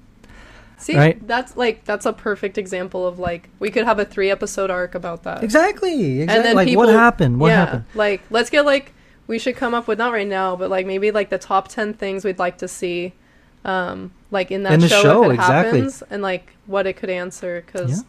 See, right? that's like that's a perfect example of like we could have a three episode arc about that. Exactly. Exactly. And then like people, what happened? What yeah, happened? Like let's get like we should come up with not right now, but like maybe like the top ten things we'd like to see, um, like in that In the show, show, if it exactly. happens, and like what it could answer. Because Yeah.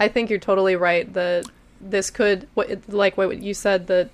I think you're totally right that this could what it- like what you said that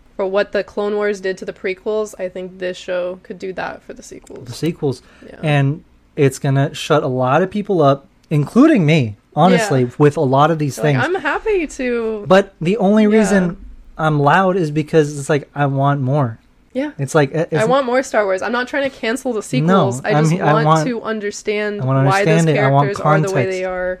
for what the Clone Wars did to the prequels, I think this show could do that for the sequels. the sequels. sequels, Yeah. and it's gonna shut a lot of people up, including me, honestly, Yeah. with a lot of these like, things. I'm happy to. but the only Yeah. reason I'm loud is because it's like I want more. yeah. It's like it's, I want more Star Wars. I'm not trying to cancel the sequels. I I'm just he- I want, want- to understand I why those understand. I want characters are the way they are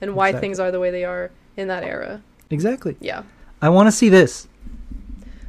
and why Exactly. things are the way they are in that era. exactly. Yeah. I want to see this.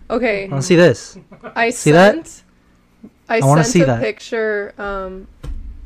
Okay. I want to see this. I See that? I, I wanna see a that. picture. Um,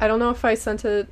I don't know if I sent it.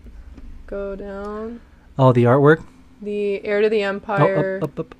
Go down. Oh, the artwork. The heir to the Oh, empire. up, up, up,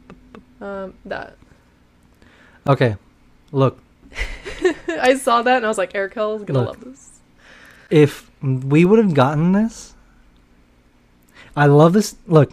up. Um, that. Okay, look. I saw that and I was like, Arakel is gonna Look. love this. If we would have gotten this, I love this. Look,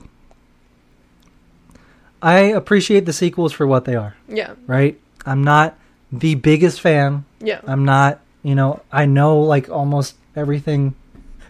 I appreciate the sequels for what they are. Yeah. Right? I'm not the biggest fan. Yeah. I'm not. You know, I know like almost everything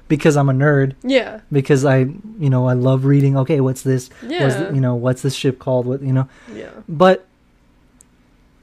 because I'm a nerd. yeah. Because I, you know, I love reading. Okay, what's this? Yeah. What's the, you know, what's this ship called? What you know? yeah. But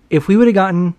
if we would have gotten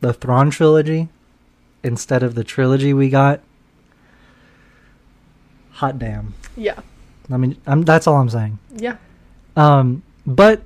the Thrawn trilogy instead of the trilogy we got, hot damn. Yeah. I mean, I'm, that's all I'm saying. Yeah. Um, but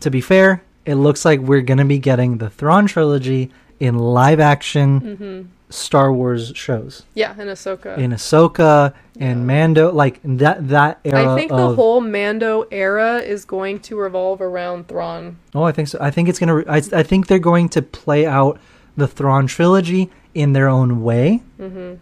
to be fair, it looks like we're gonna be getting the Thrawn trilogy in live action Mm-hmm. Star Wars shows Yeah. And Ahsoka. in Ahsoka and Yeah. Mando, like that that era. I think the of, whole Mando era is going to revolve around Thrawn. Oh, I think so. I think it's gonna. I, I think they're going to play out the Thrawn trilogy in their own way Mm-hmm.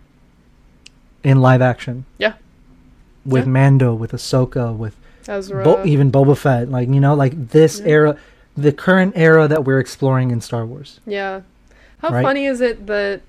in live action. Yeah. With Yeah. Mando, with Ahsoka, with Ezra. Bo- even Boba Fett. Like you know, like this Yeah. era, the current era that we're exploring in Star Wars. Yeah. How Right? funny is it that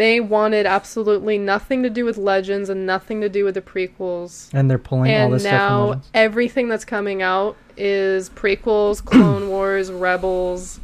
they wanted absolutely nothing to do with Legends and nothing to do with the prequels? And they're pulling all And this stuff from now everything that's coming out is prequels, Clone Wars, Rebels,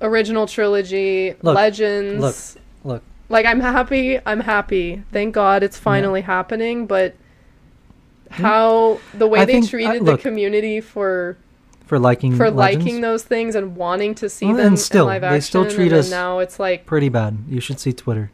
original trilogy, Look, Legends. look, look. Like I'm happy. I'm happy. Thank God it's finally happening. But hmm. how the way I they think- I- treated look. the community for For liking for Legends, liking those things and wanting to see Well, them and still, in live they action, still treat us now it's like pretty bad. You should see Twitter.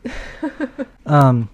um,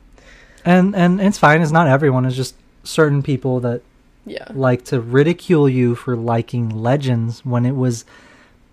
and and it's fine. It's not everyone. It's just certain people that yeah, like to ridicule you for liking Legends when it was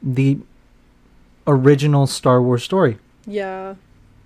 the original Star Wars story. yeah,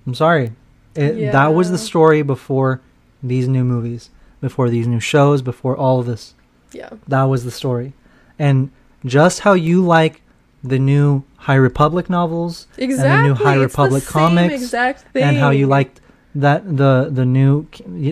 I'm sorry. It, That was the story before these new movies, before these new shows, before all of this. yeah, That was the story. And just how you like the new High Republic novels exactly. and the new High It's Republic comics and how you liked that the the new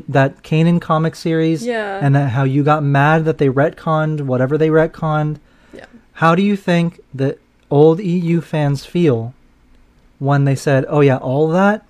that Kanan comic series yeah, and that how you got mad that they retconned whatever they retconned. Yeah. How do you think that old EU fans feel when they said, "Oh yeah, all that?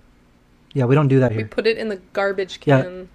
Yeah, we don't do that here. we put it in the garbage Yeah. can.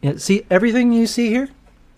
Yeah, see everything you see here?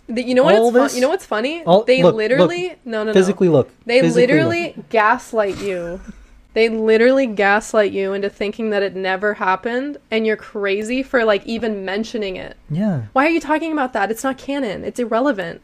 The- you know what? All It's this- you know what's funny? all- they look, literally no no no. Physically look. They Physically look. literally gaslight you. They literally gaslight you into thinking that it never happened and you're crazy for like even mentioning it. Yeah. Why are you talking about that? It's not canon. It's irrelevant.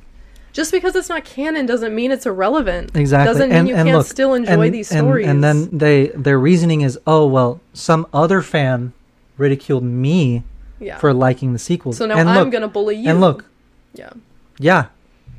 Just because it's not canon doesn't mean it's irrelevant. Exactly. Doesn't mean and, you and can't look, still enjoy and, these stories. And then they their reasoning is, "Oh, well, some other fan ridiculed me yeah. for liking the sequels." so now I'm look, gonna bully you. And look, Yeah. Yeah.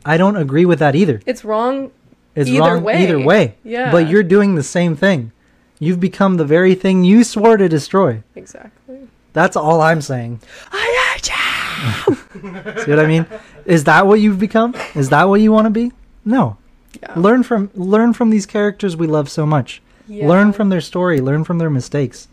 I don't agree with that either. It's wrong. It's Either wrong way. either way. Yeah. But you're doing the same thing. You've become the very thing you swore to destroy. Exactly. That's all I'm saying. I hate you. See what I mean? Is that what you've become? Is that what you want to be? No. Yeah. Learn from learn from these characters we love so much. Yeah. Learn from their story, learn from their mistakes.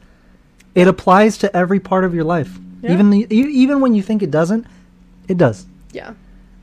It applies to every part of your life. Yeah. Even the, even when you think it doesn't, it does. Yeah.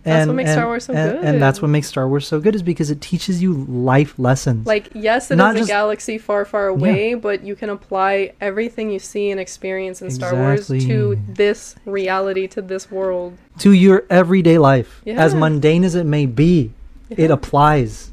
That's what makes Star Wars so and, good. And that's what makes Star Wars so good is because it teaches you life lessons. Like, yes, it is Not a just- galaxy far, far away, but you can apply everything you see and experience in Star Wars to this reality, to this world. to your everyday life, as mundane as it may be, it applies.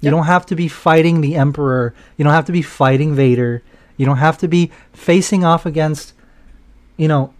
You don't have to be fighting the Emperor. You don't have to be fighting Vader. You don't have to be facing off against, you know,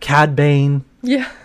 Cad Bane. Yeah.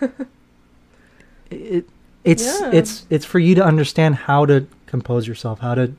It, it's Yeah. it's it's for you to understand how to compose yourself, how to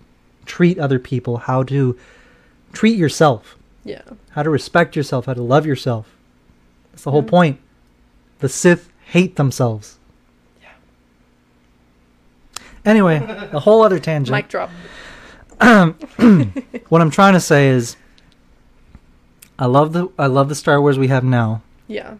treat other people, how to treat yourself, Yeah. how to respect yourself, how to love yourself. That's the whole point. The Sith hate themselves. Yeah. Anyway, a whole other tangent. Mic drop. what I'm trying to say is, I love the I love the Star Wars we have now, Yeah.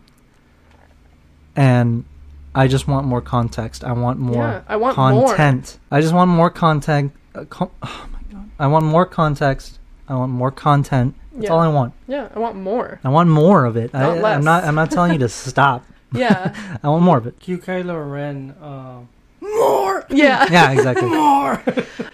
and I just want more context. I want more Yeah, I want more. content. I just want more content. Uh, con- oh my god! I want more context. I want more content. That's Yeah. all I want. Yeah, I want more. I want more of it. Not I, less. I'm not. I'm not telling you to stop. Yeah. I want more of it. Cue Kylo Ren. Uh, yeah. Yeah, exactly. more.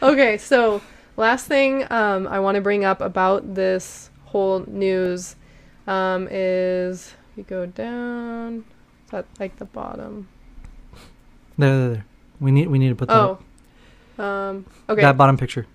Okay, so last thing um, I want to bring up about this whole news um, is we go down. Is that like the bottom? There, there, there. We need. We need to put that. Oh. up. Um, okay. That bottom picture.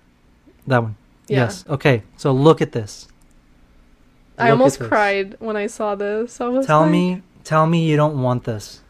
That one. yeah. Yes. Okay. So look at this. I Look at almost this. cried when I saw this. I was Tell like, me. Tell me you don't want this.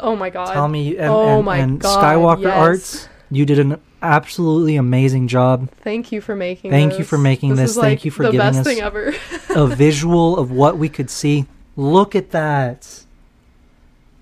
Oh my god. Tell me. And, Oh and, my and God, Skywalker yes. Arts. You did an absolutely amazing job. Thank you for making Thank this. you for making this. is, Thank like, you for the giving best us thing ever. a visual of what we could see. Look at that.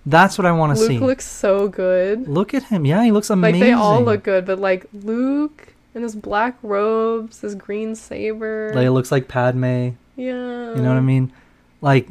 That's what I want to see. Luke looks so good. Look at him. Yeah, he looks amazing. Like they all look good, but like Luke in his black robes, his green saber. Like it looks like Padme. Yeah. You know what I mean? Like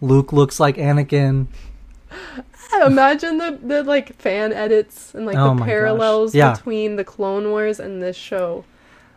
Luke looks like Anakin. Imagine the, the like fan edits and like Oh the parallels Yeah. between the Clone Wars and this show.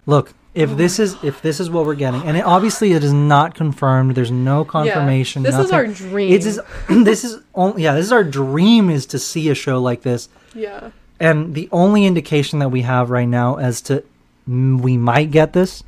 Look, if Oh this is if this is what we're getting, and it, obviously it is not confirmed. There's no confirmation. Yeah, this is our dream. It's is this is only yeah. This is our dream is to see a show like this, yeah. and the only indication that we have right now as to we might get this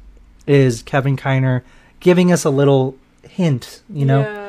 is Kevin Kiner giving us a little hint. You know, Yeah.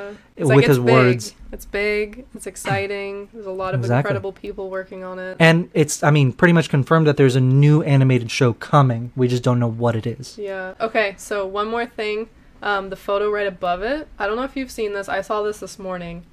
It's with like, his big. words. It's big. It's exciting. There's a lot of Exactly. incredible people working on it. and it's I mean pretty much confirmed that there's a new animated show coming. We just don't know what it is. Yeah. Okay. So one more thing. Um, the photo right above it. I don't know if you've seen this. I saw this this morning.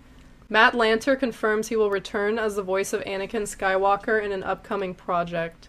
Matt Lanter confirms he will return as the voice of Anakin Skywalker in an upcoming project.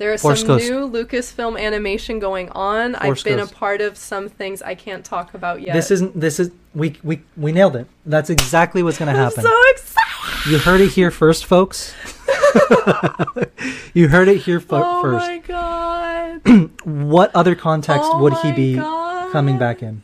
There is Force some Ghost. new Lucasfilm animation going on. Force I've been Ghost. a part of some things I can't talk about yet. This isn't. This is we we we nailed it. That's exactly what's going to happen. I'm so excited. You heard it here first, folks. you heard it here fo- oh first. my god. What other context Oh would he oh be God. coming back in?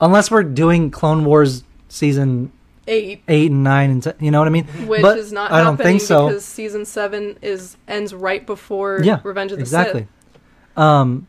Unless we're doing Clone Wars season Eight, eight and nine, and ten, you know what I mean? which But is not I don't think so. because season seven is ends right before Yeah, Revenge of the exactly. Sith. Um.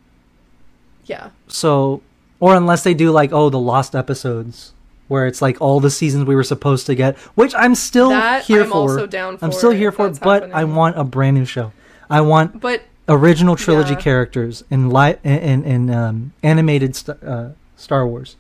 Yeah. So, or unless they do like oh the lost episodes, where it's like all the seasons we were supposed to get, which I'm still that here I'm for. also down for. I'm still here for, but I want a brand new show. I want But original trilogy Yeah. characters in li- in in, in um, animated st- uh, Star Wars.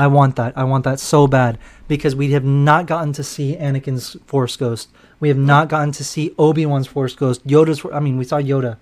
I want that. I want that so bad because we have not gotten to see Anakin's Force Ghost. We have not gotten to see Obi Wan's Force Ghost. Yoda's. I mean, we saw Yoda,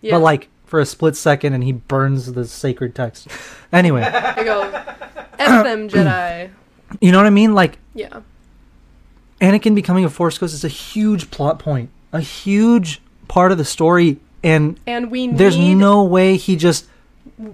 yeah, but like for a split second, and he burns the sacred text. Anyway, I go, F them Jedi. you know what I mean? Like Yeah. Anakin becoming a Force Ghost is a huge plot point, a huge part of the story, and And we need there's no way he just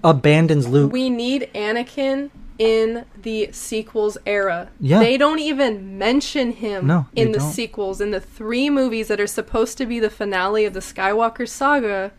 abandons Luke. we need Anakin in the sequels era. Yeah. They don't even mention him No, in the don't. sequels. In the three movies that are supposed to be the finale of the Skywalker saga,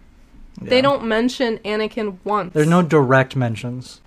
they don't mention Anakin once. There's no direct mentions.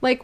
like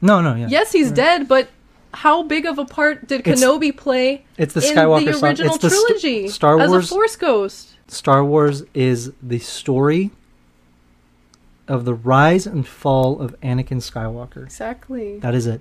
No, no, yeah. yes, he's dead, but how big of a part did It's- Kenobi play It's the in Skywalker the saga. original It's the st- trilogy Star as Wars. a Force ghost? Star Wars is the story of the rise and fall of Anakin Skywalker. Exactly. That is it.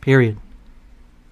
Period.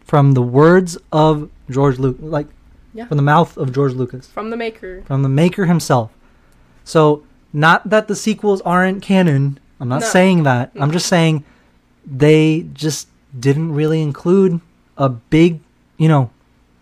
From the words of George Luke, like Yeah. from the mouth of George Lucas, From the maker. from the maker himself. So, not that the sequels aren't canon. I'm not No. saying that. I'm just saying they just didn't really include a big, you know,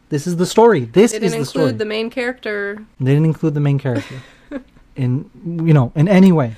this is the story. This is the story. They didn't include the main character. They didn't include the main character in you know in any way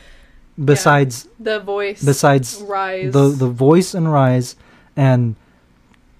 besides The voice. besides rise. the the voice and rise and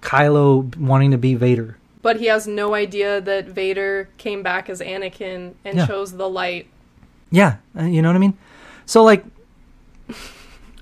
Kylo wanting to be Vader. but he has no idea that Vader came back as Anakin and Yeah. chose the light. Yeah, uh, you know what I mean. So like,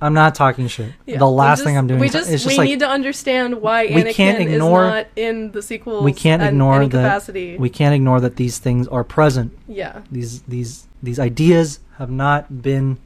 I'm not talking shit. Yeah, the last just- thing I'm doing We is just, it's just we like need to understand why We Anakin can't ignore- is not in the sequels. we can't ignore that capacity. we can't ignore that these things are present. yeah, These these these ideas have not been,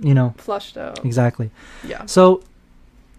you know, flushed out. exactly. Yeah, So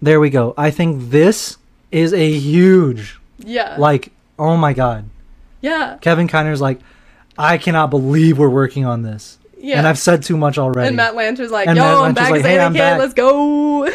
there we go. I think this is a huge yeah, like oh my god. yeah, Kevin Kiner's like I cannot believe we're working on this. yeah. And I've said too much already. And Matt Lanter's like, And "Yo, Matt I'm Lanter's back like, as "Hey, I'm Anakin. back." Let's go!"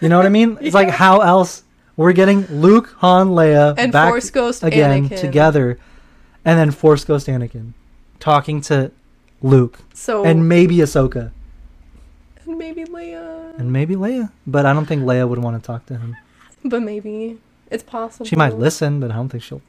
You know what I mean? It's like how else we're getting Luke, Han, Leia And back Force Ghost again Anakin. together, and then Force Ghost Anakin talking to Luke So and maybe Ahsoka and maybe Leia, and maybe Leia, but I don't think Leia would want to talk to him. but maybe it's possible. She might listen, but I don't think she'll.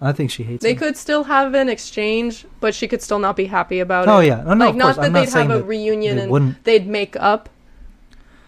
I think she hates him. They him. could still have an exchange, but she could still not be happy about Oh it. Oh yeah, no, no, like not that I'm they'd not have a reunion they and wouldn't. they'd make up,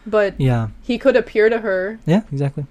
but Yeah, he could appear to her, yeah, exactly.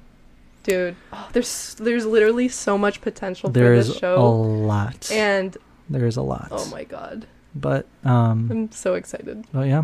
dude. Oh, there's there's literally so much potential There for is this a lot. and there is a lot. oh my god, But um, I'm so excited. Oh yeah,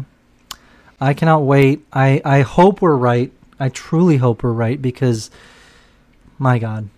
I cannot wait. I I hope we're right. I truly hope we're right because, my God.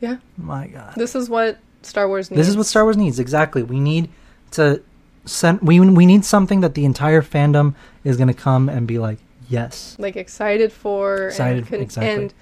Yeah. My God. This is what Star Wars needs. This is what Star Wars needs exactly. We need to send. We we need something that the entire fandom is going to come and be like, yes. like excited for Excited, and, exactly. and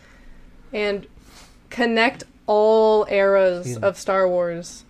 and connect all eras me. of Star Wars.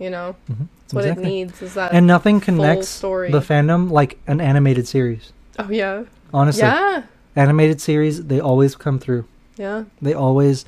You know, Mhm. that's what Exactly. it needs. Is that And nothing connects story. the fandom like an animated series. Oh yeah, Honestly, yeah, animated series they always come through. yeah. They always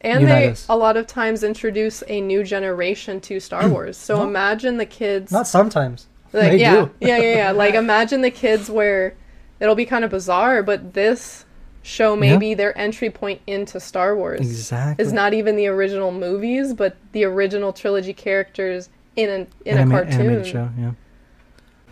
And Unite they us. a lot of times introduce a new generation to Star Wars. So No. imagine the kids. not sometimes. like, they yeah, do. yeah, yeah, yeah. Like imagine the kids where it'll be kind of bizarre, but this show may Yeah. their entry point into Star Wars. Exactly. It's not even the original movies, but the original trilogy characters in an in Anima- a cartoon. animated show. Yeah.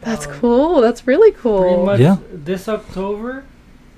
That's cool. That's really Pretty cool. much Yeah. this October,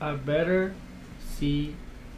I better see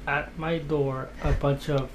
at my door a bunch of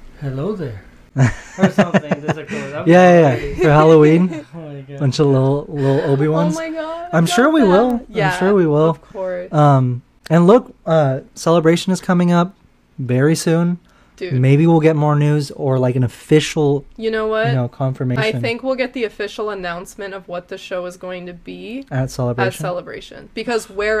hello there or something this October. Yeah, yeah, yeah. For Halloween, Oh my god. bunch of little little Obi Wan's. Oh my god! I'm sure we that. will. I'm sure we will. Of course, um, and look, uh, celebration is coming up very soon. Dude. Maybe we'll get more news or like an official, you know what? you know, confirmation. I think we'll get the official announcement of what the show is going to be at celebration. at celebration. Because where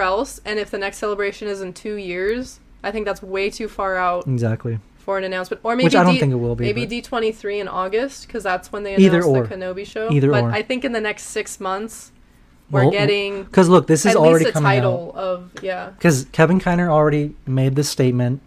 else? And if the next celebration is in two years, I think that's way too far out exactly. for an announcement. Or maybe Which I don't D- think it will be. Maybe D twenty three in August because that's when they announced or. the Kenobi show. Either but or. I think in the next six months we're Well, getting Because look, this is already least coming out. of yeah. Because Kevin Kiner already made this statement.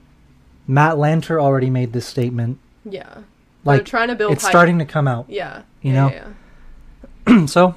Matt Lanter already made this statement. Yeah. They're Like trying to build it's hype. starting to come out. Yeah. you yeah, know? yeah, yeah. so,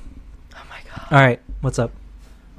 Oh my god. all right, what's up?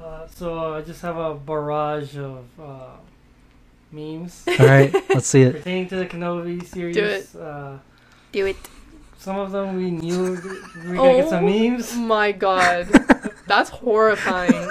Uh, so I just have a barrage of uh, memes All right, let's see it. pertaining to the Kenobi series. Do it. Uh, Do it. Some of them we knew we were gonna get some Oh memes. my god. That's horrifying.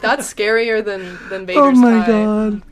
That's scarier than than oh Vader's Oh my tie. god!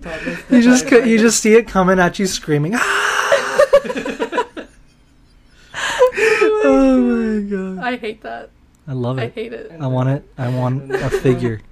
You just co- you just see it coming at you screaming. Ah! oh my god! I hate that. I love it. I hate it. I want it. I want a figure.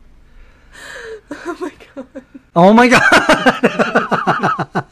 Oh my god. Oh my god!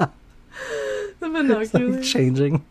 The It's binoculars. like changing.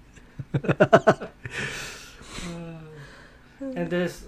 And this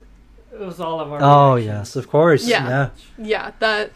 it was all of our. Oh reactions. yes, of course. Yeah. Yeah. Yeah, that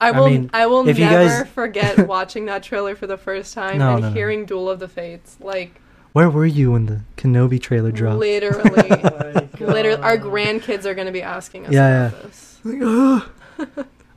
I I will. I, mean, will never guys- forget watching that trailer for the first time No, and no, no. hearing "Duel of the Fates." Like Where were you when the Kenobi trailer dropped? literally, Oh literally, our grandkids are going to be asking us Yeah, about this. Like, "Ugh,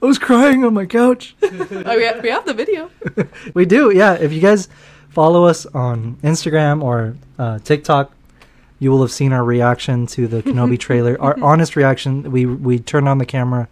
I was crying on my couch. Oh, we have, we have the video. we do, yeah. If you guys follow us on Instagram or uh, TikTok, you will have seen our reaction to the Kenobi trailer. Our honest reaction. We we turned on the camera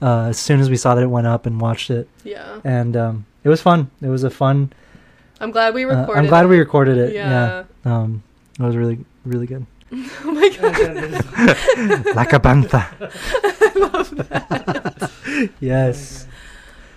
uh, as soon as we saw that it went up and watched it, Yeah, and um, it was fun. It was a fun. I'm glad we Uh, recorded. I'm glad it. we recorded it. Yeah. Yeah. Um, it was really really good. oh my god, like a bantha. I love that. yes.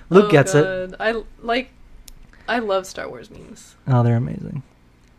Luke Oh, gets it. I like. I love Star Wars memes. Oh, they're amazing.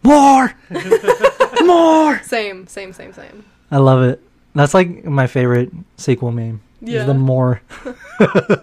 More, more. Same, same, same, same. I love it. That's like my favorite sequel meme. is Yeah. the more.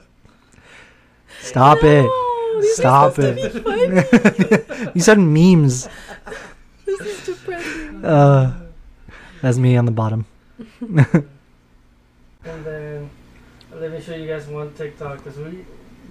Stop it. No, these are Stop it. be funny. you said memes. this is depressing. Uh, that's me on the bottom. And then let me show you guys one TikTok because we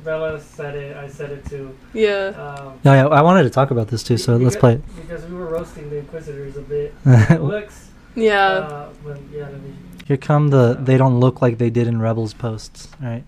Bella said it, I said it too. Yeah. Um, No, yeah, I wanted to talk about this too, so let's because- play Because we were roasting the Inquisitors a bit. it. Looks. Yeah. Uh, but yeah, let me. Here come the they don't look like they did in Rebels posts. All right.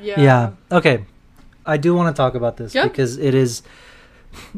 yeah. Yeah. Okay. I do want to talk about this Yeah. because it is.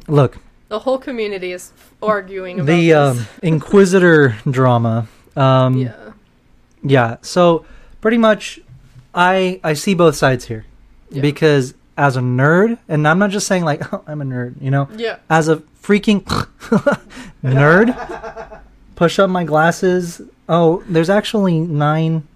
Look, The whole community is arguing about the um, Inquisitor drama. Um, yeah. Yeah. So pretty much, I I see both sides here Yeah. because as a nerd, and I'm not just saying like oh, I'm a nerd, you know, Yeah. as a freaking nerd, push up my glasses. Oh, there's actually nine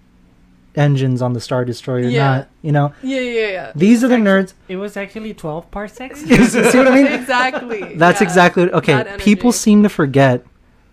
engines on the Star Destroyer. Yeah. Not you know Yeah. Yeah. Yeah. these are the nerds. It was actually 12 parsecs. See what I mean? exactly. That's yeah. exactly okay. People seem to forget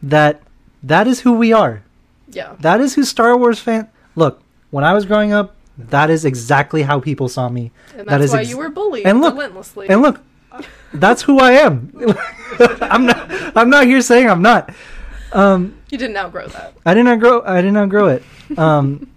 that that is who we are. Yeah. That is who Star Wars fan. Look, when I was growing up, that is exactly how people saw me. And That that's is why ex- you were bullied and look- relentlessly. And look, that's who I am. I'm not. I'm not here saying I'm not. Um, you didn't outgrow that. I did not grow. I did not grow it. Um,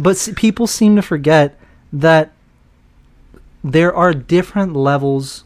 but people seem to forget that there are different levels.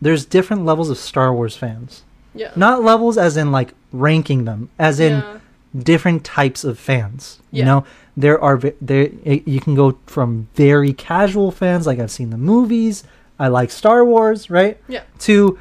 There's different levels of Star Wars fans. Yeah. Not levels as in like ranking them, as in yeah. different types of fans. Yeah. You know, there are there you can go from very casual fans, like I've seen the movies, I like Star Wars, right? Yeah. To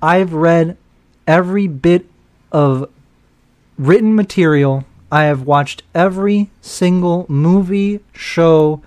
I've read every bit of written material. I have watched every single movie, show,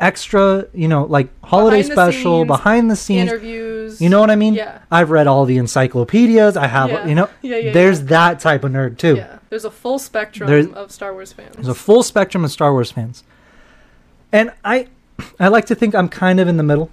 extra, you know, like holiday Behind the special, scenes, behind the scenes. Interviews. You know what I mean? Yeah. I've read all the encyclopedias. I have, Yeah. you know, Yeah. Yeah. there's yeah. that type of nerd too. Yeah. There's a full spectrum There's- of Star Wars fans. There's a full spectrum of Star Wars fans. And I I like to think I'm kind of in the middle.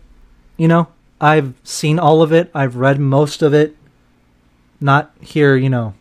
You know, I've seen all of it. I've read most of it. Not here, you know,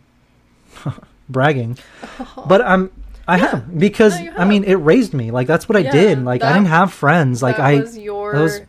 bragging. But I'm I Yeah. have because No, you I mean it raised me. Like that's what I Yeah, did. Like I didn't have friends. Like that I was your that was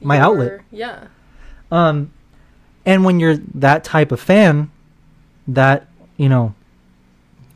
my your- outlet. Yeah. um and when you're that type of fan, that, you know,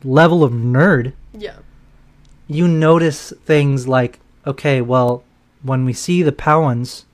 level of nerd, Yeah. you notice things like, okay, well, when we see the Pau'ans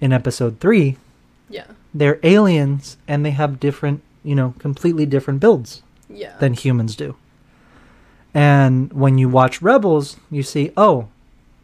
in episode three, Yeah. they're aliens and they have different, you know, completely different builds Yeah. than humans do. And when you watch Rebels, you see, oh,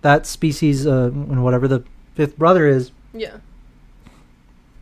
that species, uh, whatever the fifth brother is, yeah.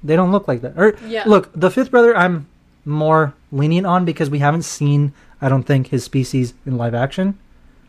they don't look like that. Or Yeah. look, the fifth brother, I'm more lenient on because we haven't seen, I don't think, his species in live action.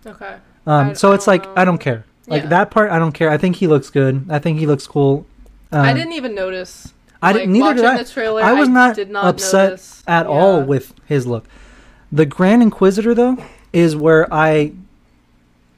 Okay. Um, I- so I it's like I don't care. Like Yeah. that part, I don't care. I think he looks good. I think he looks cool. Um, I didn't even notice. I like, didn't. Neither did I. The trailer, I was not, did not upset notice. at Yeah. all with his look. The Grand Inquisitor, though, is where I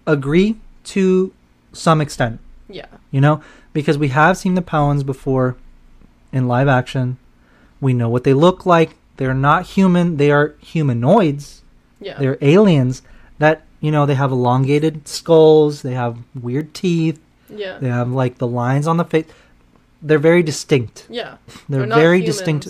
agree to some extent. Yeah. You know, because we have seen the Pau'ans before in live action. We know what they look like. They're not human. They are humanoids. Yeah. They're aliens that you know they have elongated skulls. They have weird teeth. yeah. They have like the lines on the face. They're very distinct. Yeah. They're, not very distinct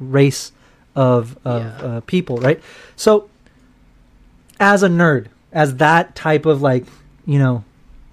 race of of Yeah. uh, people, right? So, as a nerd, as that type of like you know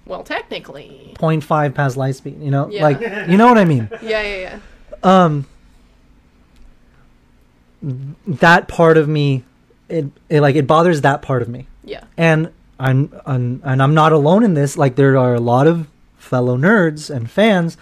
Well, technically. 0.5 past light speed, you know, Yeah. like you know what I mean. Yeah. Yeah. Yeah. Um, that part of me, it, it like it bothers that part of me. Yeah. and I'm, I'm and I'm not alone in this. Like there are a lot of fellow nerds and fans,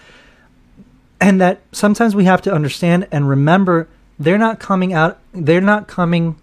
and that sometimes we have to understand and remember they're not coming out. They're not coming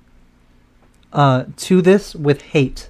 uh, to this with hate.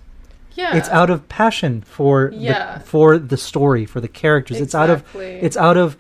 Yeah. It's out of passion for Yeah. the, for the story for the characters. It's out of it's out of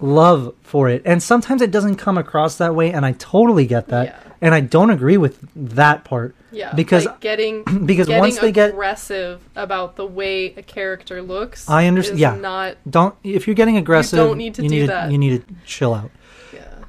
love for it. And sometimes it doesn't come across that way, and I totally get that. Yeah. And I don't agree with that part Yeah, Because- like getting because getting once they get aggressive about the way a character looks. I understand. yeah. Not don't if you're getting aggressive, don't need to you do need that. you need to chill out.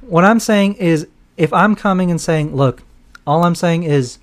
What I'm saying is, if I'm coming and saying, look, all I'm saying is,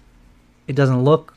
it doesn't look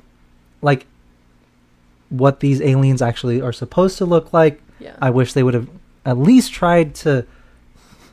like what these aliens actually are supposed to look like. Yeah. I wish they would have at least tried to,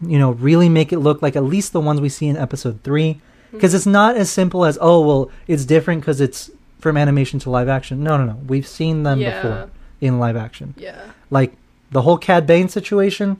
you know, really make it look like at least the ones we see in episode three. Hmm. Because it's not as simple as, oh, well, it's different because it's from animation to live action. No, no, no. We've seen them Yeah. before in live action. yeah. Like the whole Cad Bane situation,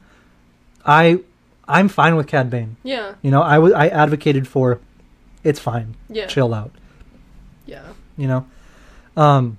I, I'm fine with Cad Bane. Yeah. You know, I w- I advocated for, it's fine, Yeah. chill out. Yeah. You know, um,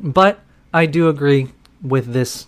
but I do agree with this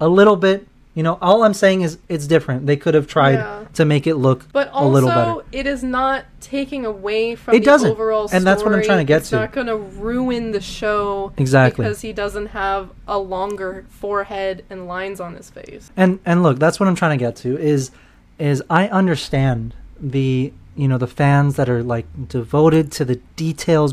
a little bit. You know, all I'm saying is it's different. They could have tried Yeah. to make it look But a little better. also, it is not taking away from It the doesn't, overall and that's what I'm trying to get it's to. not going to ruin the show Exactly. because he doesn't have a longer forehead and lines on his face. and and look that's what i'm trying to get to is is i understand the you know the fans that are like devoted to the details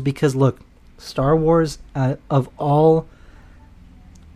because look star wars uh, of all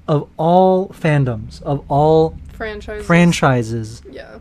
of all fandoms of all Franchises. franchises Yeah.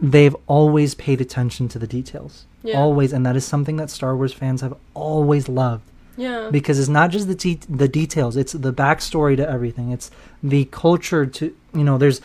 they've always paid attention to the details Yeah. always and that is something that star wars fans have always loved Yeah. because it's not just the de- the details it's the backstory to everything it's the culture to you know there's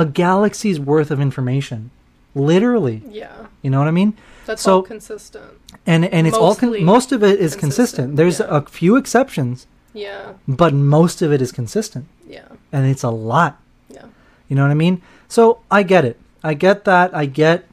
a galaxy's worth of information literally yeah. you know what i mean That's So- all consistent. and and it's all con- most of it is consistent, consistent, there's yeah. a few exceptions Yeah. but most of it is consistent Yeah. and it's a lot Yeah. you know what i mean so i get it i get that i get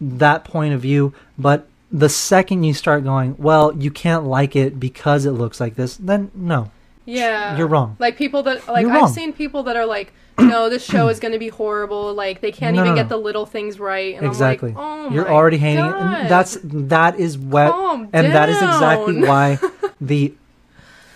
that point of view but the second you start going well you can't like it because it looks like this then no Yeah. You're wrong. Like people that like You're I've wrong. seen people that are like, no, this show is going to be horrible. Like they can't No, even no, get the little things right. And exactly. I'm like, oh You're already hating. That's that is what Calm and that is exactly why the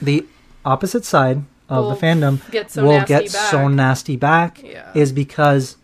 the opposite side of Will the fandom get so will get so nasty back Yeah. is because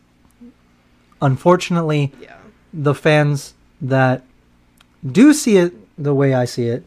unfortunately yeah. the fans that do see it the way I see it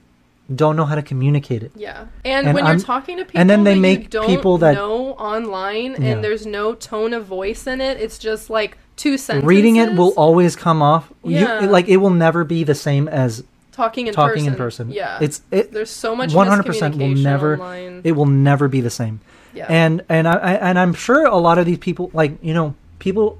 don't know how to communicate it. Yeah, and, And when I'm- you're talking to people and then they that you make don't people that- know online, Yeah. and there's no tone of voice in it, it's just like two sentences. Reading it will always come off you- Yeah. like it will never be the same as talking in talking person. in person. Yeah, It's it there's so much 100% will never online. it will never be the same. yeah. and and I, I and I'm sure a lot of these people like you know people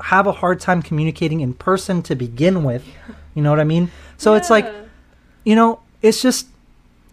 have a hard time communicating in person to begin with. You know what I mean? So it's like you know it's just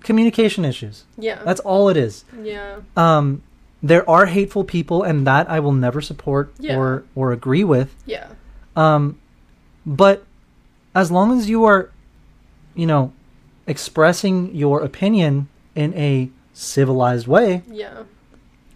communication issues. yeah, That's all it is. yeah, Um, there are hateful people, and that I will never support Yeah. or or agree with. yeah, Um, but as long as you are, you know, expressing your opinion in a civilized way, yeah.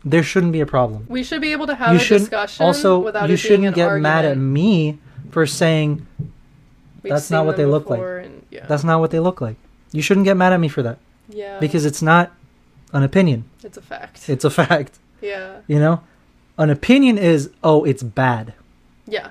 there shouldn't be a problem. We should be able to have you a discussion also without you shouldn't get mad at me for saying We've that's not what they look like. and- yeah. that's not what they look like. You shouldn't get mad at me for that yeah, because it's not an opinion. it's a fact. It's a fact. yeah, You know, an opinion is oh it's bad. yeah.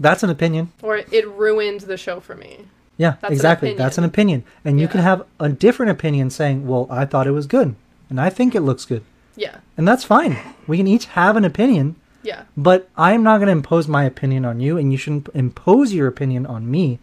That's an opinion. Or it ruined the show for me. Yeah, That's an exactly. That's an opinion. And you can have a different opinion saying, "Well, I thought it was good." And I think it looks good. Yeah, And that's fine. We can each have an opinion, yeah, but I'm not going to impose my opinion on you and you shouldn't impose your opinion on me.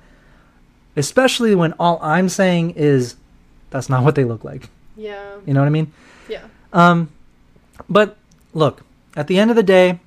Especially when all I'm saying is that's not what they look like. yeah, You know what I mean? yeah, Um but look, at the end of the day,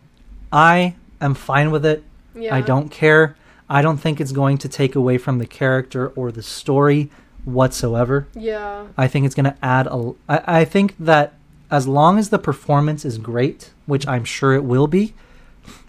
I am fine with it. yeah. I don't care. I don't think it's going to take away from the character or the story whatsoever. Yeah, I think it's going to add a. I, I think that as long as the performance is great, which I'm sure it will be,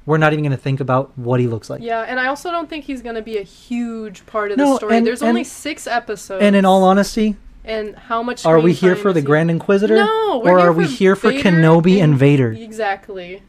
we're not even going to think about what he looks like. yeah, and I also don't think he's going to be a huge part of No, the story. and- There's and- only six episodes. And in all honesty, and how much are we here for the he- Grand Inquisitor? No, we're or here are we for here for Vader Kenobi and Vader? Exactly.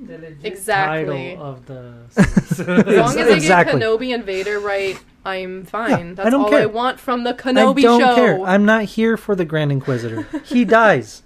The legit Exactly. title of the As long as they Exactly. get Kenobi and Vader right, I'm fine. Yeah, I don't all care. I want from the Kenobi I don't show. care. I'm not here for the Grand Inquisitor. he dies.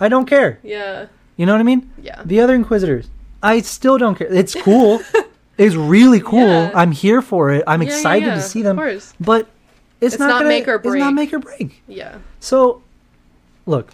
I don't care. yeah, You know what I mean? yeah, The other Inquisitors, I still don't care. It's cool. it's really cool. Yeah. I'm here for it. I'm Yeah, excited yeah, to see of them. course. But it's, It's not, not gonna, make or It's not break. make or break. Yeah. So, look,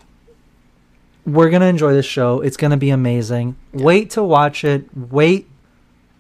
we're gonna enjoy this show. It's gonna be amazing. Wait to watch it. Wait.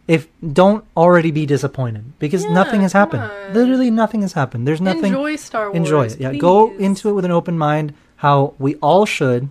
If don't already be disappointed because nothing has happened. on. Literally nothing has happened. There's nothing. Enjoy Star Wars. enjoy it. Yeah, go into it with an open mind, how we all should,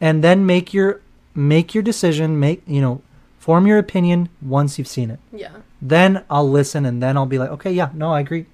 and then make your make your decision. Make you know, form your opinion once you've seen it. Yeah. Then I'll listen, and then I'll be like, okay, yeah, no, I agree,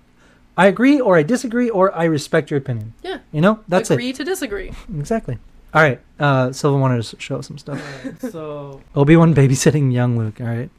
I agree, or I disagree, or I respect your opinion. Yeah. You know, that's Agree to disagree. Exactly. All right. Uh, Silva wanted to show some stuff. Alright, so Obi Wan babysitting young Luke. All right.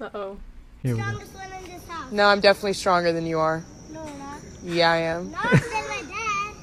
Uh oh. Here we go. Strongest one in this house. No, I'm definitely stronger than you are. No, not. Yeah, I am. Not than my dad.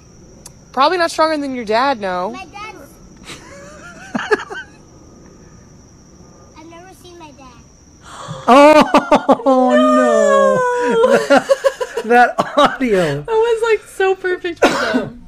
Probably not stronger than your dad, no. My dad's. I've never seen my dad. Oh no! that audio. That was like so perfect for them.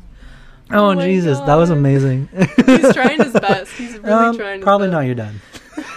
Oh, Oh my Jesus, that was amazing. He's trying his best. He's really Um, trying. His probably best. not your done.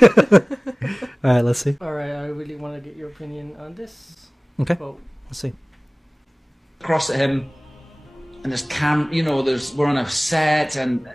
All right, let's see. all right, I really want to get your opinion on this. Okay. Oh, Let's see. across at him, and there's cam. You know, there's we're on a set, and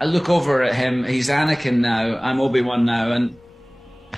I look over at him. He's Anakin now. I'm Obi Wan now, and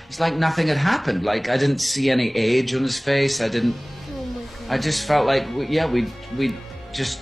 it's like nothing had happened. Like I didn't see any age on his face. I didn't. Oh I just felt like we, yeah, we we just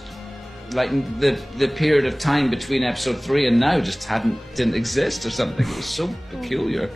like the the period of time between episode three and now just hadn't didn't exist or something. It was so oh peculiar.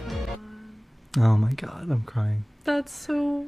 Oh my God, I'm crying. That's so,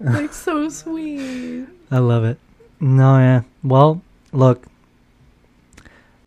like, so sweet. I love it. No, yeah. Well, look,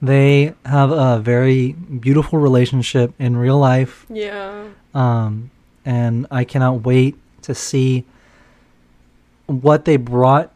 they have a very beautiful relationship in real life. Yeah. Um, and I cannot wait to see what they brought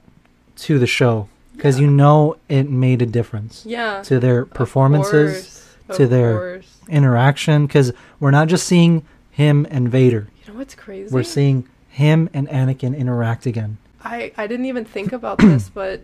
to the show because you know it made a difference Yeah. to their performances, to their- course. interaction. Because we're not just seeing him and Vader; You know what's crazy? we're seeing him and Anakin interact again. I I didn't even think about this, but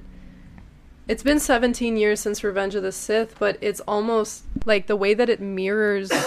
it's been 17 years since Revenge of the Sith, but it's almost like the way that it mirrors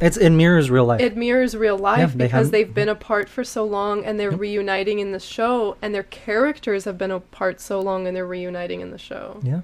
It's it mirrors real life. it mirrors real life they because haven't- they've been apart for so long and they're reuniting in the show and their characters have been apart so long and they're reuniting in the show. yeah,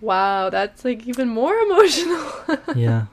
Wow, that's like even more emotional. yeah.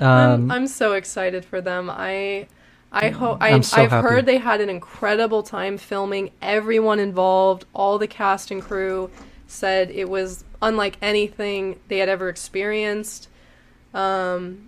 I'm, Um, I'm so excited for them. I I hope I so I've happy. heard they had an incredible time filming. Everyone involved, all the cast and crew said it was unlike anything they had ever experienced. Um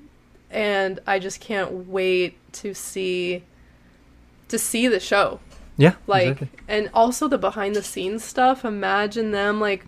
and I just can't wait to see to see the show. yeah, Like exactly. and also the behind the scenes stuff. Imagine them like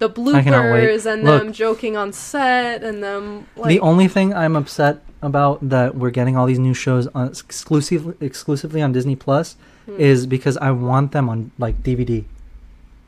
the bloopers and Look. them joking on set and them like the only thing I'm upset about that we're getting all these new shows on exclusively exclusively on Disney Plus Hmm. is because I want them on like DVD.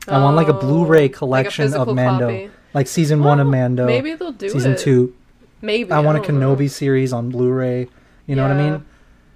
I want like a Oh, Blu-ray like a collection of Mando, copy. like season one of Mando, Maybe they'll do season it. two. Maybe I want a don't know. Kenobi series on Blu-ray. You know what I mean?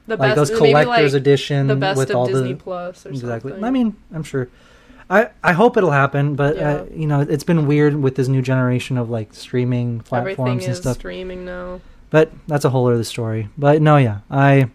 The like best, those collector's like edition the best with of all Disney the Plus or exactly. something. I mean, I'm sure. I I hope it'll happen, but Yeah. uh, you know, it's been weird with this new generation of like streaming everything platforms and is stuff. streaming now. But that's a whole other story. But no, yeah, I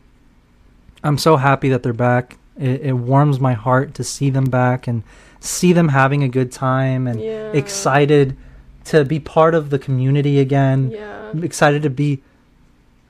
I'm so happy that they're back. It, it warms my heart to see them back and see them having a good time and Yeah. excited to be part of the community again. Yeah, I'm excited to be,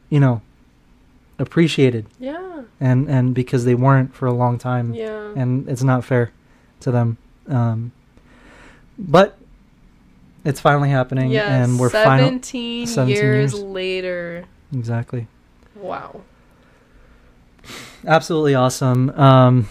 you know, appreciated yeah, and and because they weren't for a long time yeah. and it's not fair to them. Um, but it's finally happening, yes, and we're final. 17, 17 years, years. later. Exactly. Wow. absolutely awesome. Um,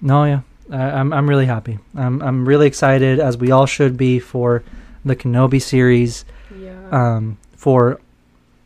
no, yeah, I, I'm I'm really happy. I'm I'm really excited, as we all should be, for the Kenobi series. Yeah. Um, for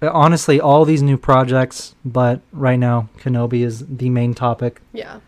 honestly all these new projects, but right now Kenobi is the main topic. yeah.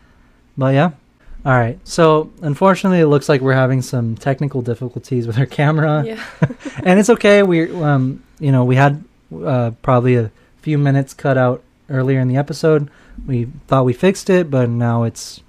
But yeah. All right. So unfortunately, it looks like we're having some technical difficulties with our camera, Yeah. and it's okay. We um, you know, we had uh, probably a few minutes cut out earlier in the episode. We thought we fixed it, but now it's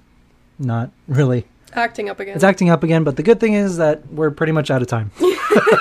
not really. Acting up again. It's acting up again. But the good thing is that we're pretty much out of time.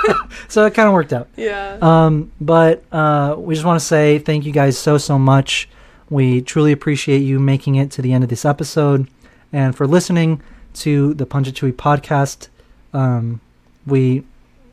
so it kind of worked out. Yeah. Um, but uh, we just want to say thank you guys so so much. We truly appreciate you making it to the end of this episode, and for listening to the Punch Chewie podcast. Um, we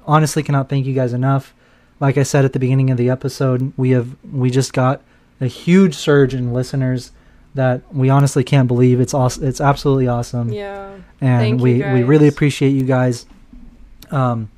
honestly cannot thank you guys enough. Like I said at the beginning of the episode, we have we just got a huge surge in listeners that we honestly can't believe. It's awesome. It's absolutely awesome yeah. and Thank we we really appreciate you guys. Um,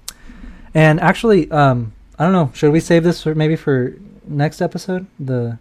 and actually, um, I don't know. Should we save this for maybe for next episode, the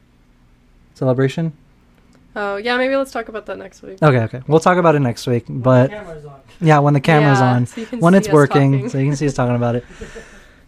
celebration? Oh yeah, maybe let's talk about that next week. Okay, okay. We'll talk about it next week. But camera's on. yeah, when the camera's Yeah, on, so you can when see it's us working, talking. so you can see us talking about it.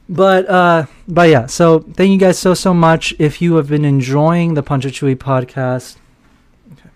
But uh, but yeah. So thank you guys so so much. If you have been enjoying the Punch It Chewie podcast, okay.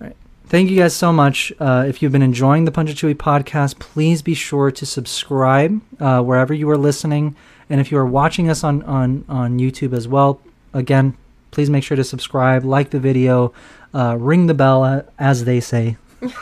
All right. Thank you guys so much. Uh, if you've been enjoying the Punch It Chewie podcast, please be sure to subscribe uh, wherever you are listening, and if you are watching us on on on YouTube as well, again, please make sure to subscribe, like the video, uh, ring the bell, uh, as they say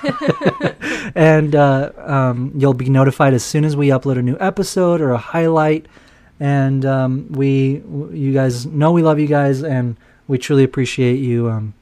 and uh, um, you'll be notified as soon as we upload a new episode or a highlight. And um, we, w- you guys know we love you guys, and we truly appreciate you, um,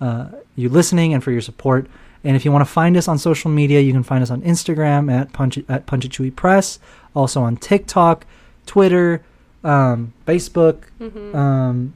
uh, you listening and for your support. And if you want to find us on social media, you can find us on Instagram at Punch It Chewie Press, also on TikTok, Twitter, um, Facebook. hmm Um,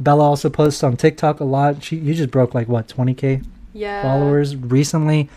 Bella also posts on TikTok a lot. She you just broke like what twenty k yeah. followers recently.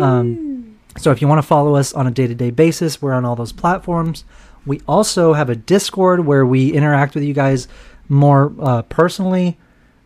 Um, So if you want to follow us on a day to day basis, we're on all those platforms. We also have a Discord where we interact with you guys more uh, personally.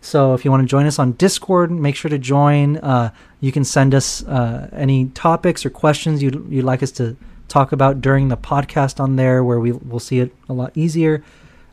So if you want to join us on Discord, make sure to join. Uh, you can send us uh, any topics or questions you'd, you'd like us to talk about during the podcast on there, where we will see it a lot easier.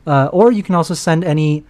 Uh, or you can also send any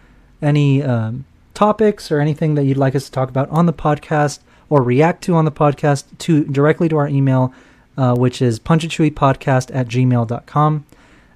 any um, topics or anything that you'd like us to talk about on the podcast or react to on the podcast to directly to our email, uh, which is punchitchewiepodcast at gmail.com.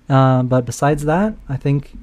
Uh, but besides that, I think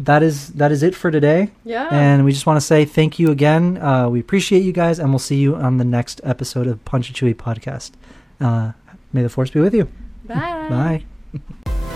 that is that is it for today. yeah. And we just want to say thank you again. Uh, we appreciate you guys, and we'll see you on the next episode of Punch Chewie Podcast. Uh, may the force be with you. Bye. Bye.